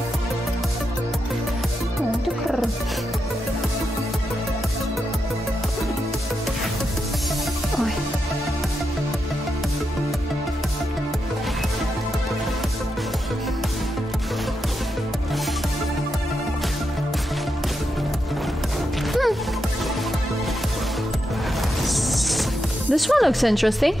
Looks interesting.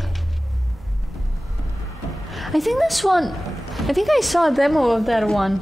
I think this one... I think I saw a demo of that one.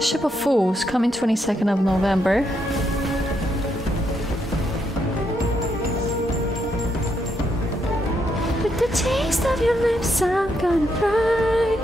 Ship of Fools, coming 22nd of November. With The taste of your lips, I'm gonna cry.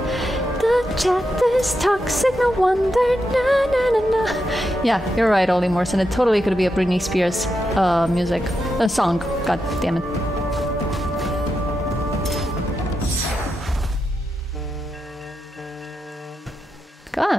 The chat is toxic, no wonder. Na na na na. Yeah, you're right, Ollie Morrison. It totally could be a Britney Spears uh, music, a song. God damn it.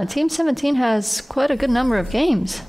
Team 17 has quite a good number of games.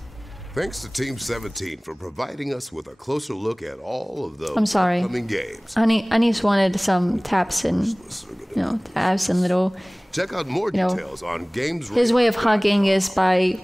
Thanks to Team 17 for providing us with a closer look at all of the I'm sorry. upcoming games. Ani- Anis wanted some taps and, you know, tabs and little. Check out more you know, details on Games His way of hugging is by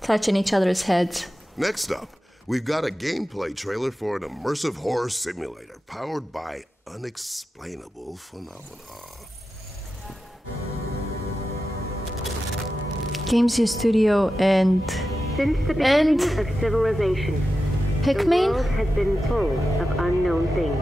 touching each other's heads. Next up, we've got a gameplay trailer for an immersive horror simulator powered by unexplainable phenomena. Games Studio and Since the beginning of civilization, the world has been full of unknown things,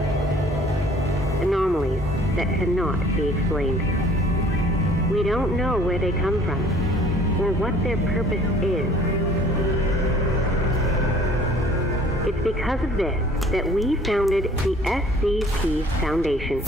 anomalies that cannot be explained. We don't know where they come from or what their purpose is. It's because of this that we founded the SCP Foundation,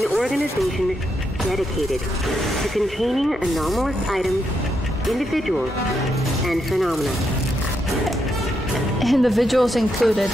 an organization dedicated to containing anomalous items, individuals, and phenomena. Individuals included.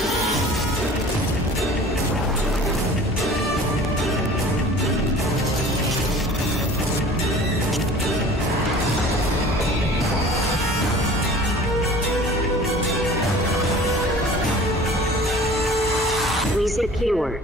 We secure,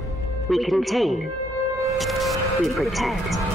we contain, we protect.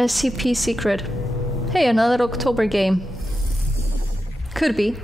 SCP Secret. Hey, another October game. Could be.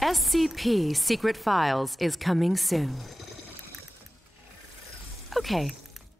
SCP Secret Files is coming soon. Okay,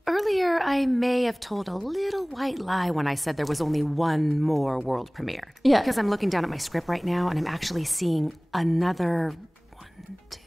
earlier I may have told a little white lie when I said there was only one more world premiere. Yeah. Because I'm looking down at my script right now and I'm actually seeing another. one, two.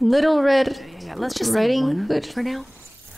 Little Red Yeah, yeah. let's just one Hood. for now.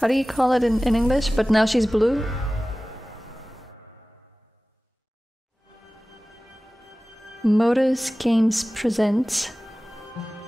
How do you call it in, in English? But now she's blue? Modus Games presents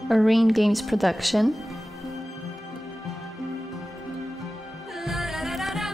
a Rain Games production.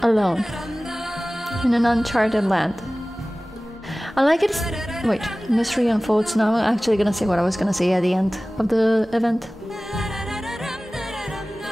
Alone in an uncharted land. I like it. Wait, mystery unfolds. Now I'm actually gonna say what I was gonna say at the end of the event.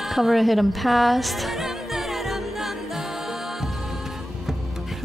Cover a hidden past.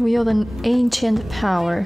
Wield an ancient power.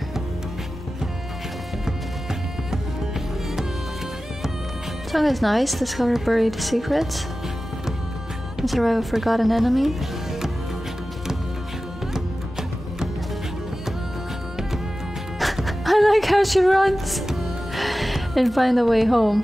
Song is nice. Discover buried secrets. And survive a forgotten enemy. I like how she runs and find a way home.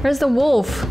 Where's the wolf?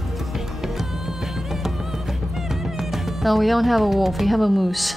No, we don't have a wolf. We have a moose.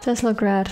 Teslagrad.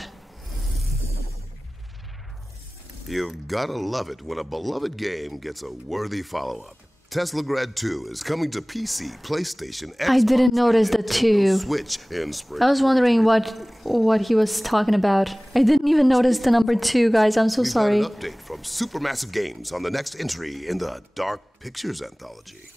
Gotta love it when a beloved game gets a worthy follow-up. Teslagrad 2 is coming to PC, PlayStation, I didn't notice the two. Switch in spring. I was wondering what what he was talking about. I didn't even notice the number two, guys. I'm so We've sorry. got an update from Supermassive Games on the next entry in the Dark Pictures anthology.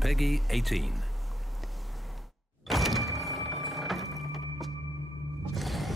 PEGI 18.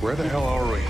Where the hell are we?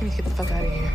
We need to get the fuck out of here.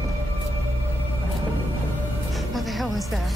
What the hell is that?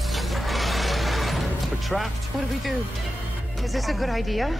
We're trapped. What do we do? Is this a good idea?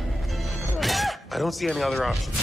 I don't see any other options.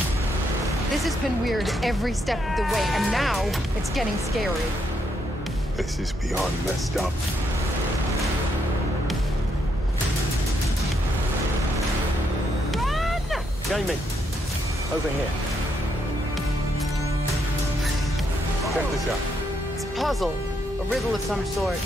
This has been weird every step of the way, and now it's getting scary. This is beyond messed up. Run! Jamie, over here. Check this out. It's a puzzle, a riddle of some sort.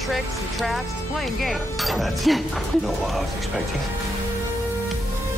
Tricks and traps, it's playing games. That's not what I was expecting.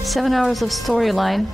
Seven hours of storyline.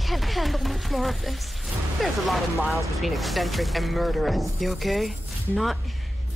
Can't handle much more of this. There's a lot of miles between eccentric and murderous. You okay? Not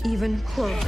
even close.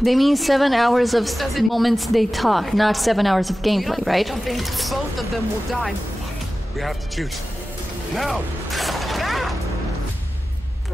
They mean seven hours of moments they talk, not seven hours of gameplay, right? Something, both of them will die. We have to choose. Now!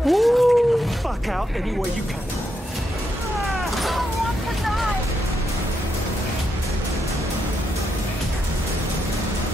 Ooh. Fuck out any way you can.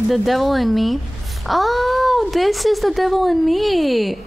The devil in me. Oh, this is the devil in me.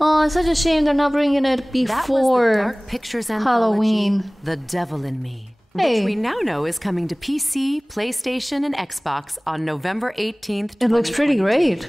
Oh, it's such a shame they're not bringing it before Dark Pictures Halloween. The Devil in Me, Hey. which we now know is coming to PC, PlayStation, and Xbox on November 18th. It looks pretty great.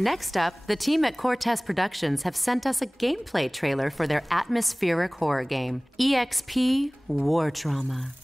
Next up, the team at Cortez Productions have sent us a gameplay trailer for their atmospheric horror game, EXP War Trauma.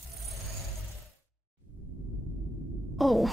Oh,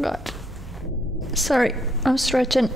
God. Sorry, I'm stretching.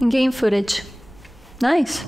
In game footage. Nice.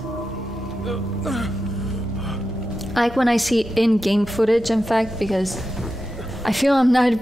I like when I see in game footage, in fact, because I feel I'm not.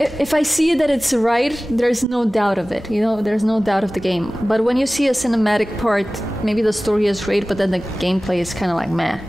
If I see that it's right, there's no doubt of it. You know, there's no doubt of the game. But when you see a cinematic part, maybe the story is great, but then the gameplay is kind of like meh.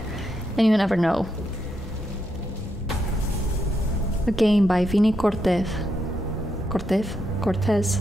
And you never know. A game by Vinny Cortez. Cortez? Cortez.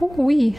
Wee.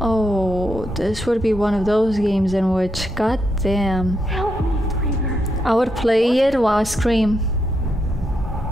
Oh, this would be one of those games in which, god goddamn, I would play it while I scream.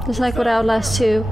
Just like with Outlast 2.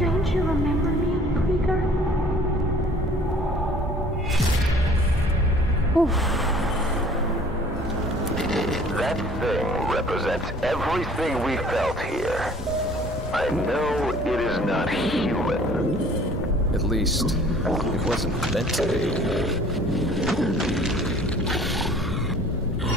Don't you remember me, Krieger? That thing represents everything we felt here. I know it is not human. At least, it wasn't meant to be.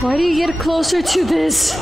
Why do you get closer to this?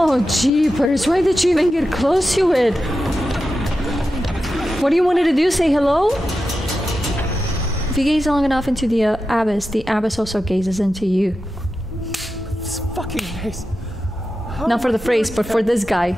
Oh, jeepers, why did you even get close to it? What do you want it to do? Say hello? If you gaze long enough into the uh, abyss, the abyss also gazes into you. This fucking face. Not for the phrase, but for this guy.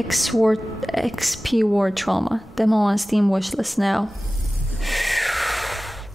X War, XP War Trauma. Demo on Steam wishlist now.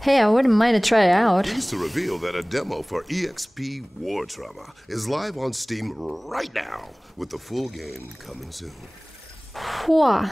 Hey, I wouldn't mind to try it out. Pleased to reveal that a demo for EXP War Trauma is live on Steam right now, with the full game coming soon. Whoa.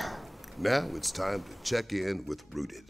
Now it's time to check in with Rooted,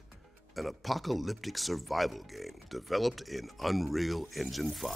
an apocalyptic survival game developed in Unreal Engine 5.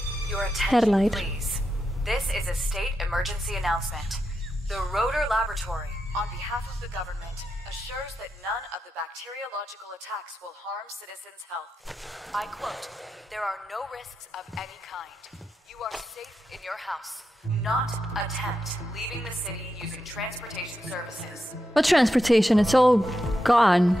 Your attention, Headlight. please. This is a state emergency announcement. The Rotor Laboratory, on behalf of the government, assures that none of the bacteriological attacks will harm citizens' health. I quote, There are no risks of any kind. You are safe in your house. Not attempt leaving the city using transportation services. What transportation? It's all gone.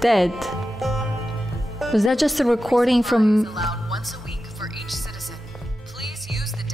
Dead. Was that just a recording from.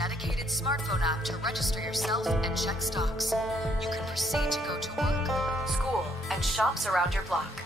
Dedicated smartphone app to register yourself and check stocks. You can proceed to go to work, school, and shops around your block.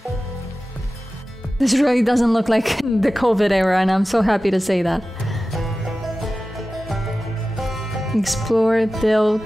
This really doesn't look like the COVID era, and I'm so happy to say that. Explore, build,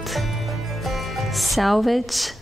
salvage,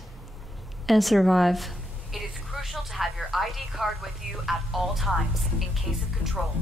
and survive. It is crucial to have your ID card with you at all times in case of control.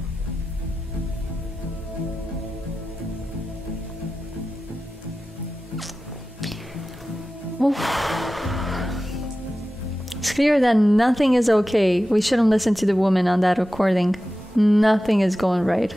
It's clear that nothing is okay. We shouldn't listen to the woman on that recording. Nothing is going right.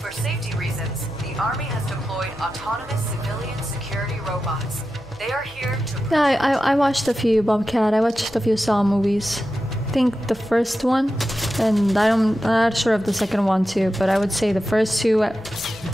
For safety reasons, the Army has deployed autonomous civilian security robots. They are here to Yeah, I, I, I watched a few Bobcat. I watched a few Saw movies. I think the first one, and I'm not sure of the second one too. But I would say the first two. uh,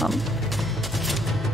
Um,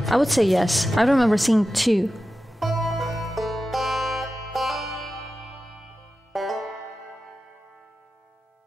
I would say yes. I remember seeing two.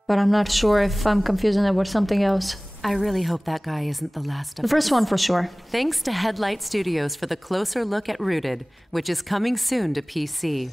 But I'm not sure if I'm confusing it with something else. I really hope that guy isn't the last of The first us. one for sure. Thanks to Headlight Studios for the closer look at Rooted, which is coming soon to PC.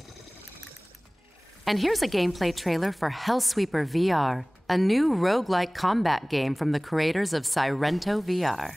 And here's a gameplay trailer for Hellsweeper VR, a new roguelike combat game from the creators of Sairento VR.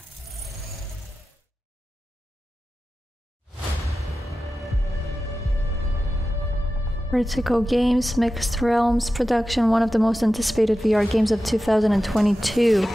Vertigo Games, Mixed Realms production, one of the most anticipated VR games of 2022.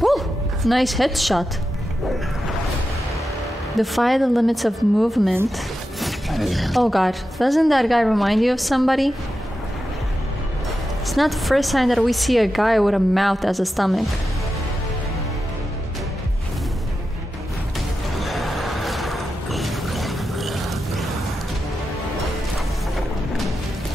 Woo! Nice headshot. Defy the limits of movement. Oh god, doesn't that guy remind you of somebody? It's not the first time that we see a guy with a mouth as a stomach.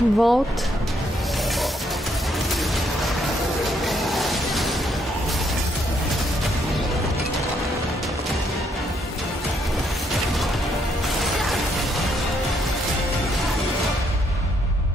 Vault.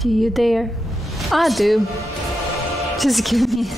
Do you dare? I do. Just give me.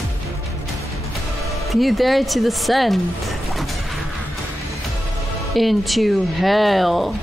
Do you dare to descend into hell?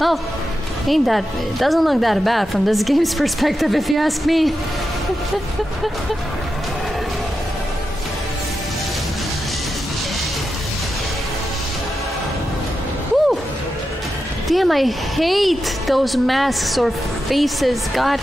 Oh, ain't that. It doesn't look that bad from this game's perspective, if you ask me. Damn, I hate those masks or faces. God,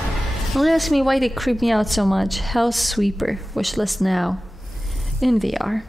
don't ask me why they creep me out so much. Hell Sweeper, wishlist now. In VR.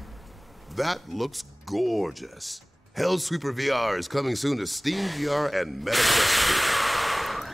That looks gorgeous. Hellsweeper VR is coming soon to Steam VR and MetaQuest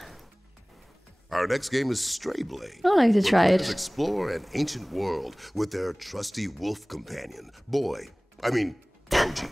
2. Our next game is Strayblade. I'd like to try it. Explore an ancient world with their trusty wolf companion, Boy. I mean, Boji.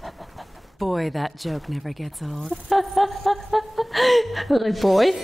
Boy, that joke never gets old. like, boy?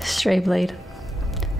Stray Blade.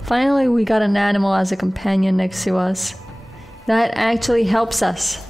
Finally, we got an animal as a companion next to us. That actually helps us.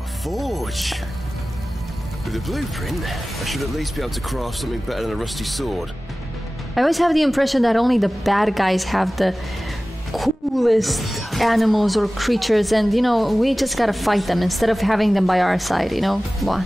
A forge. With a blueprint, I should at least be able to craft something better than a rusty sword. I always have the impression that only the bad guys have the coolest animals or creatures, and you know, we just gotta fight them instead of having them by our side, you know? What?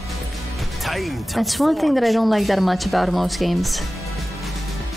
Time to That's one thing that I don't like that much about most games.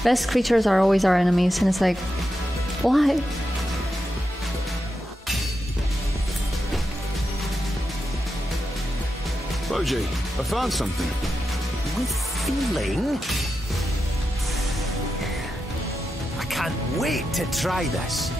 Best creatures are always our enemies, and it's like, why? Boji, I found something. With feeling? I can't wait to try this.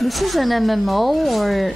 This is an MMO or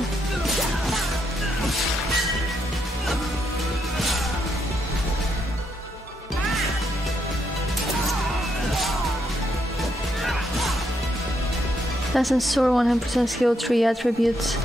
Doesn't store 100% skill tree attributes.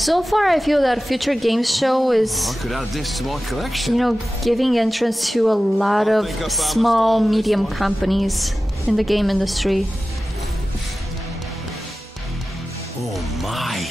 So far, I feel that Future Games Show is I could add this to my collection. you know, giving entrance to a lot of small, medium companies in the game industry. Oh my.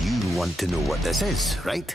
You want to know what this is, right?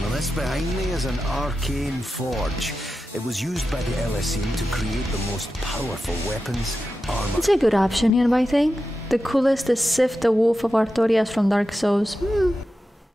Well, this behind me is an arcane forge. It was used by the LSE to create the most powerful weapons, armor. It's a good option, you know, I think. The coolest is Sif, the Wolf of Artorias from Dark Souls. Hmm,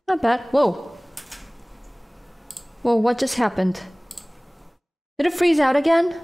not bad. Whoa. Whoa, what just happened? Did it freeze out again?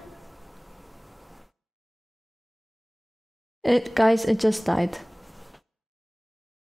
It, guys, it just died.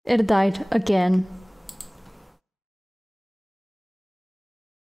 It died again.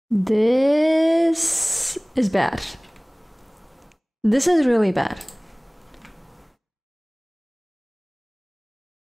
This is bad. This is really bad.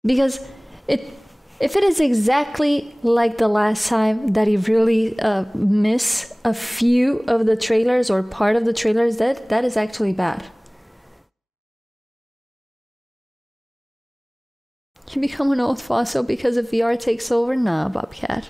Because it if it is exactly like the last time that you really uh, miss a few of the trailers or part of the trailers, that that is actually bad. You become an old fossil because if VR takes over? Nah, Bobcat.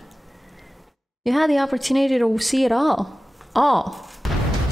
You had the opportunity to see it all. All.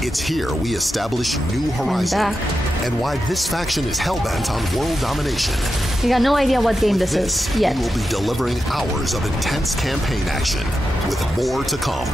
It's here we establish New horizons and why this faction is hellbent on world domination. You got no idea what game this This, is yet. we will be delivering hours of intense campaign action, with more to come.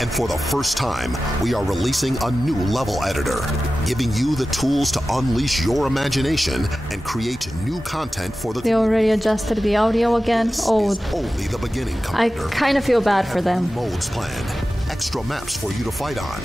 And for the first time, we are releasing a new level editor, giving you the tools to unleash your imagination and create new content for the They already adjusted the audio again. Oh, only the beginning, I kind of feel bad for them. Modes planned, extra maps for you to fight on,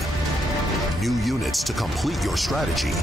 new units to complete your strategy,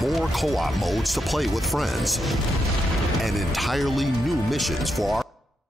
more co-op modes to play with friends, and entirely new missions for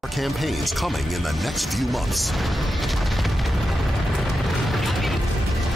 our campaigns coming in the next few months.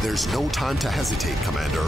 There's no time to hesitate, Commander.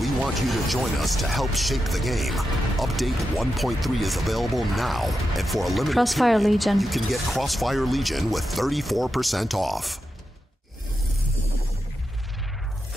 We want you to join us to help shape the game. Update 1.3 is available now, and for a limited Crossfire Legion. you can get Crossfire Legion with 34% off.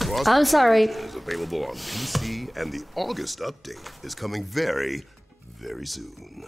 I'm sorry. is available on PC, and the August update is coming very, very soon.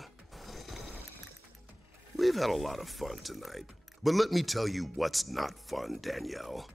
We've had a lot of fun tonight, but let me tell you what's not fun, Danielle.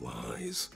Lies.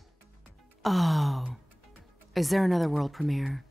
Oh. Is there another world premiere?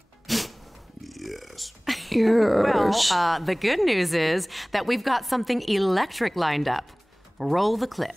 Yes. Well, uh, the good news is that we've got something electric lined up. Roll the clip.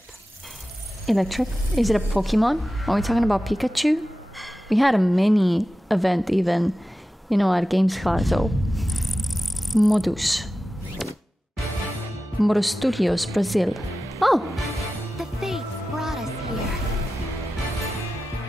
Electric? Is it a Pokemon? Are we talking about Pikachu? We had a mini event even, you know, at Gamescom, so. Modus. Modus Studios, Brazil. Oh! The fates brought us here.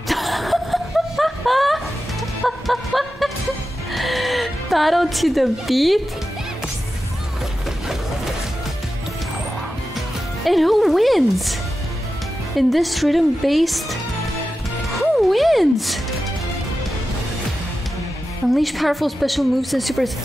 Battle to the beat? And who wins? In this rhythm based, who wins? Unleash powerful special moves and supers.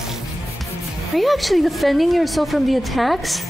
Are you actually defending yourself from the attacks?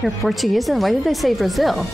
You're Portuguese, then why did they say Brazil?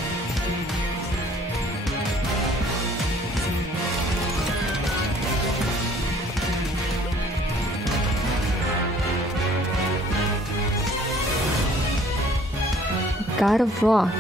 Of Rock.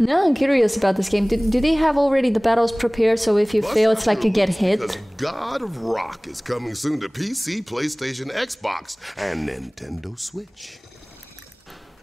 No, I'm curious about this game. Do, do they have already the battles prepared so if you fail, it's like you get hit? God of Rock is coming soon to PC, PlayStation, Xbox, and Nintendo Switch.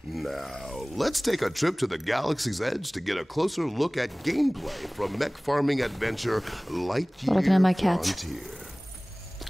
Now, let's take a trip to the Galaxy's Edge to get a closer look at gameplay from mech farming adventure Lightyear Looking at my cat. Frontier.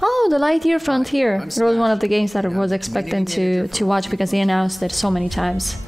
Oh, the Lightyear Frontier. It was one of the games that I was expecting to, to watch because they announced it so many times.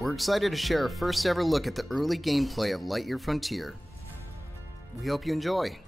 We're excited to share our first ever look at the early gameplay of Lightyear Frontier. We hope you enjoy.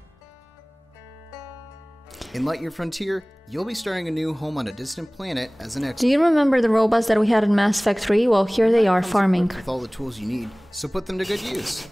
In Lightyear Frontier, you'll be starting a new home on a distant planet as an expert. Do you remember the robots that we had in Mass Effect 3? Well, here they are farming. with all the tools you need, so put them to good use.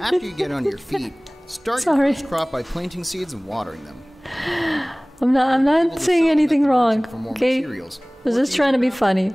After you get on your feet, start Sorry. your crop by planting seeds and watering them. I'm not I'm not saying anything wrong. Okay? I materials. was just trying to be funny.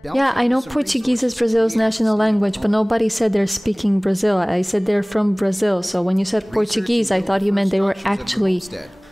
Yeah, I know Portuguese is Brazil's national language, but nobody said they're speaking Brazil. I said they're from Brazil. So when you said Portuguese, I thought you meant they were actually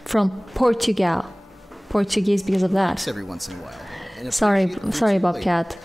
from Portugal. Portuguese because of that. every once in a while. Sorry, appreciate the fruits sorry. Bobcat.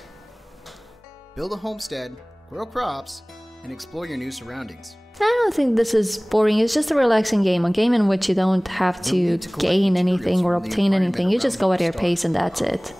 Build a homestead, grow crops, and explore your new surroundings. I don't think this is boring. It's just a relaxing game, a game in which you don't have to gain anything or obtain anything. You just go at your pace and that's it.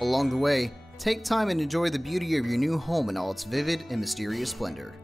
Along the way, take time and enjoy the beauty of your new home in all its vivid and mysterious splendor.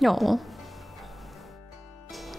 No.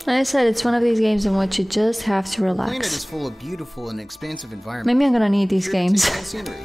Like I said, it's one of these games in which you just have to The planet relax. is full of beautiful and expansive environments. Maybe I'm gonna need these Here games. take in scenery.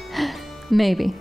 Maybe.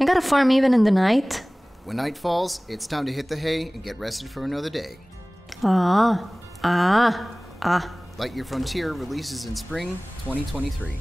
I gotta farm even in the night. When night falls, it's time to hit the hay and get rested for another day. Ah, ah, ah. Light Lightyear Frontier releases in spring 2023.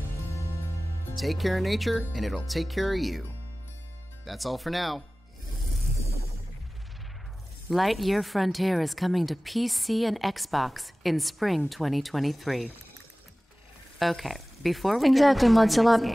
Take care of nature, and it'll take care of you. That's all for now. Lightyear Frontier is coming to PC and Xbox in spring 2023. Okay, before we Exactly, get into our Mozilla. next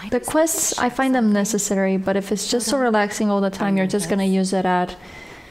game, The quests, I find them necessary, but if it's just so relaxing all the time, you're just gonna use it at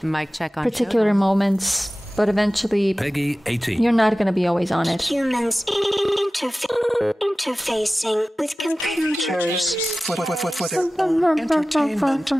Mic check on particular moments, but eventually PEGI 18. you're not going to be always on it. Humans interfa- interfacing with computers. for, for, for, for their own entertainment.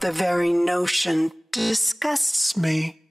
The very notion disgusts me.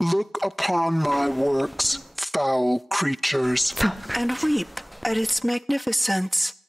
Look upon my works, foul creatures. and weep at its magnificence.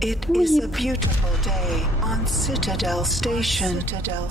It is a beautiful day on Citadel Station. Citadel.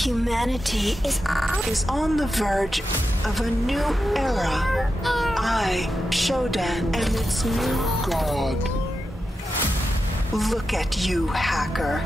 Humanity is is on the verge of a new era. I, Shodan, am its new god. Look at you, hacker.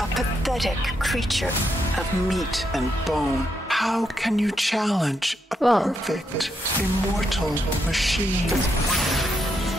A pathetic creature of meat and bone. How can you challenge a perfect, immortal machine?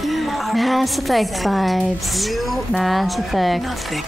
Mass Effect vibes. Mass Effect. Nothing.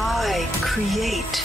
I create.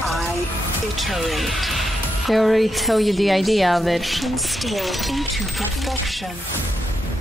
I iterate. They already tell you the idea of it. Still into perfection.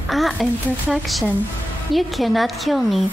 Ah, imperfection. You cannot kill me.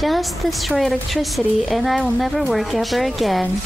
Just destroy electricity and I will never work ever again.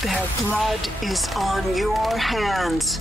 Their blood is on your hands.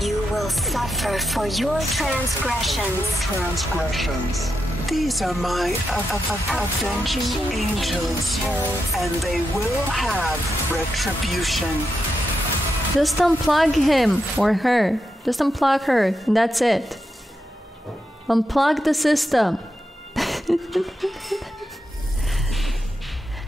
You will suffer for your transgressions. Transgressions. These are my av- av- av- avenging angels, and they will have retribution. Just unplug him or her. Just unplug her. And that's it. Unplug the system.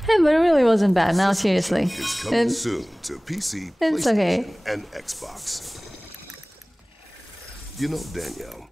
Hey, but it really wasn't bad. Now, seriously. Is coming It- soon to PC, it's okay. and Xbox. You know, Danielle,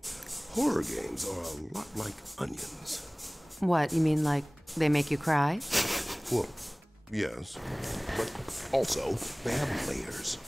horror games are a lot like onions. What, you mean like they make you cry? Well, yes, but also they have layers.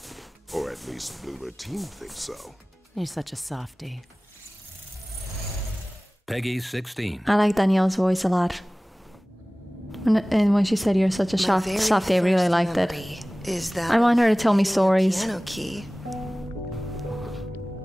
Or at least Bloober Team thinks so. You're such a softie. PEGI 16. I like Danielle's voice a lot. When, and when she said you're such a My soft, very softie, I really first liked it. that I want her to tell me stories. piano key?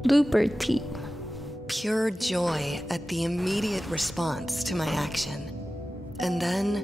Bloober Team. Pure joy at the immediate response to my action. And then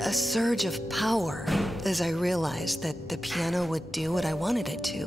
a surge of power as I realized that the piano would do what I wanted it to.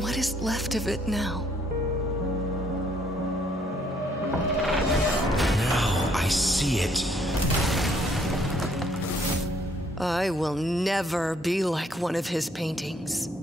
What is left of it now? Now I see it. I will never be like one of his paintings.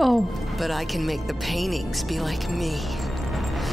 Oh. But I can make the paintings be like me.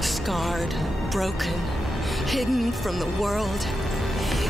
Scarred, broken, hidden from the world,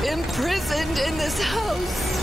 imprisoned in this house.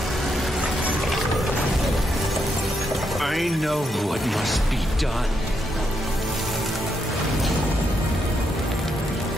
I know what must be done.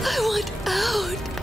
I want out.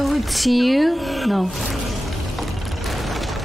So it's you? No.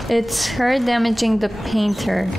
It's her damaging the painter.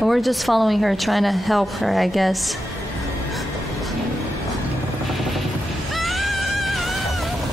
We're just following her, trying to help her, I guess.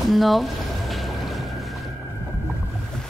No.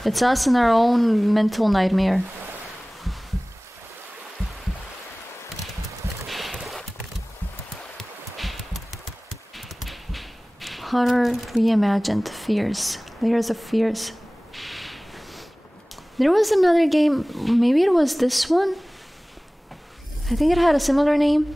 It's us in our own mental nightmare. Horror reimagined fears. Layers of fears. There was another game, maybe it was this one? I think it had a similar name.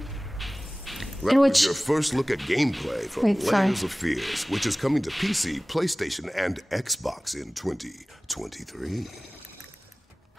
That In was which- your first look at gameplay from Wait, sorry. Layers of Fears, which is coming to PC, PlayStation, and Xbox in 2023.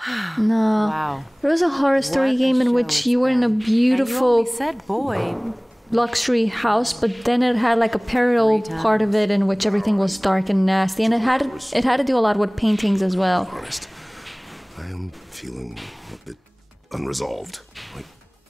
No. Wow. There was a horror story game in which you were in a beautiful said boy. Luxury house, but then it had like a parallel part of it in which everything was dark and nasty, and it had it had to do a lot with paintings as well. Honest, I am feeling a bit unresolved. Like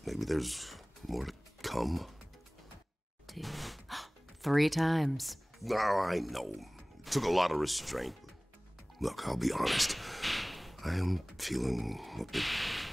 maybe there's more to come. Three times. No, I know. It took a lot of restraint. Look, I'll be honest. I am feeling a bit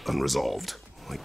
unresolved. Like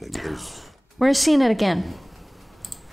maybe there's We're seeing it again.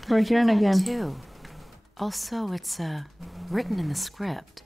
We're hearing again. Too. Also, it's uh, written in the script.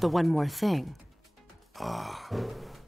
The one more thing. Ah.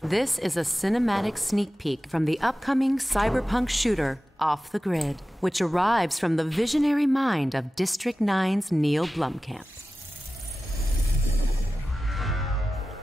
This is a cinematic sneak peek from the upcoming cyberpunk shooter Off the Grid, which arrives from the visionary mind of District 9's Neill Blomkamp.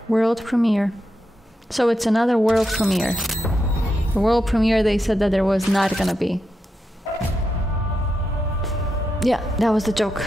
World premiere. So it's another world premiere. The world premiere they said that there was not gonna be. Yeah, that was the joke.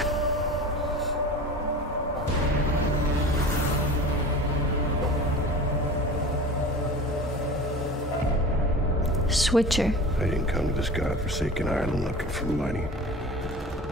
Switcher. I didn't come to this godforsaken island looking for money.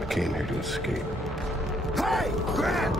I came here to escape. Hey, Grant!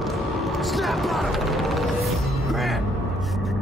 Snap out of it! Grant!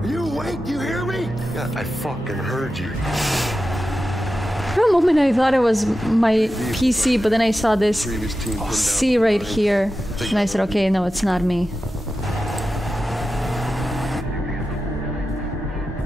Are you awake? You hear me? Yeah, I fucking heard you. For a moment I thought it was my PC, but then I saw this C right here. And I said, okay, no, it's not me.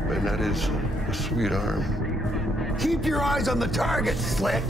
And that is a sweet arm. Keep your eyes on the target, Slick!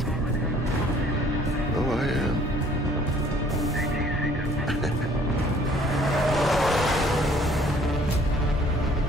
Oh, I am.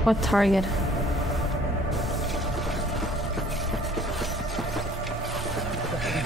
What target?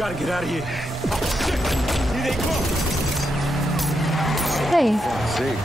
Gotta get out of here. Shit! Here they come! Hey. Six.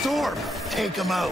Storm! Take him out!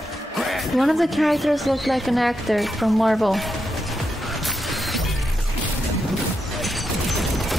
One of the characters looked like an actor from Marvel.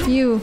You.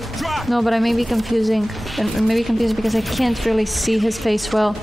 No, but I may be confusing. I may be confused because I can't really see his face well.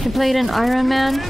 He played an Iron Man.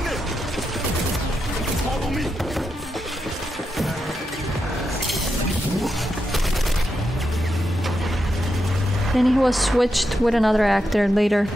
Then he was switched with another actor later.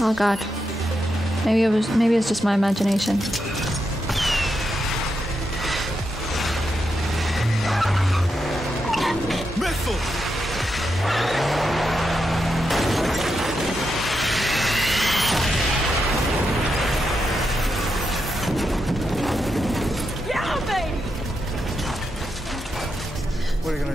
Oh god. Maybe it was maybe it's just my imagination.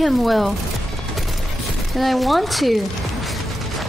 Him well. And I want to.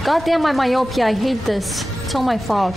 Goddamn my myopia, I hate this. It's all my fault.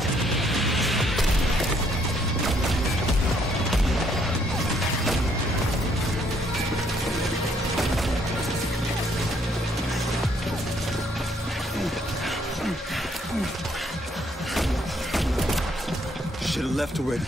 Should have left already.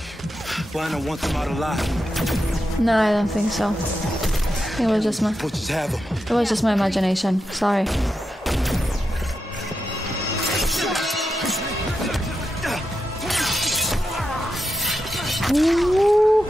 Lionel wants him out alive. No, I don't think so. It was just my it was just my imagination. Sorry. Ooh.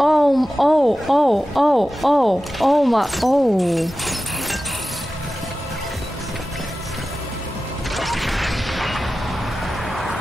Oh, oh, oh, oh, oh, oh my, oh.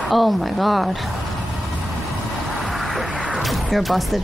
Oh my god. You're busted.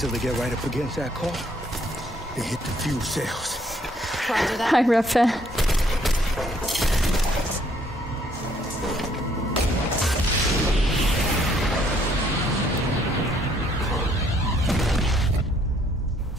Wait till they get right up against that car. They hit the fuel cells. Hi, Rafa.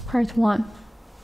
Part one.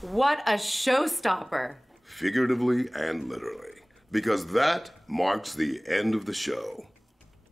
What a showstopper! Figuratively and literally. Because that marks the end of the show.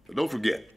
But don't forget,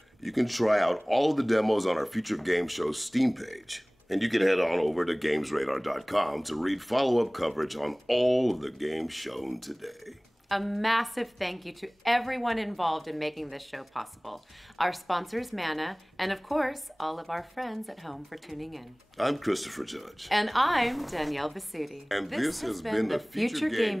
you can try out all of the demos on our Future Game Show Steam page. And you can head on over to GamesRadar.com to read follow up coverage on all of the games shown today. A massive thank you to everyone involved in making this show possible. Our sponsors, Mana, and of course, all of our friends at home for tuning in. I'm Christopher Judge. And I'm Danielle Bisutti. And this, has been, the Future Game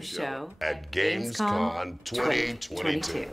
Show at Gamescom 2022.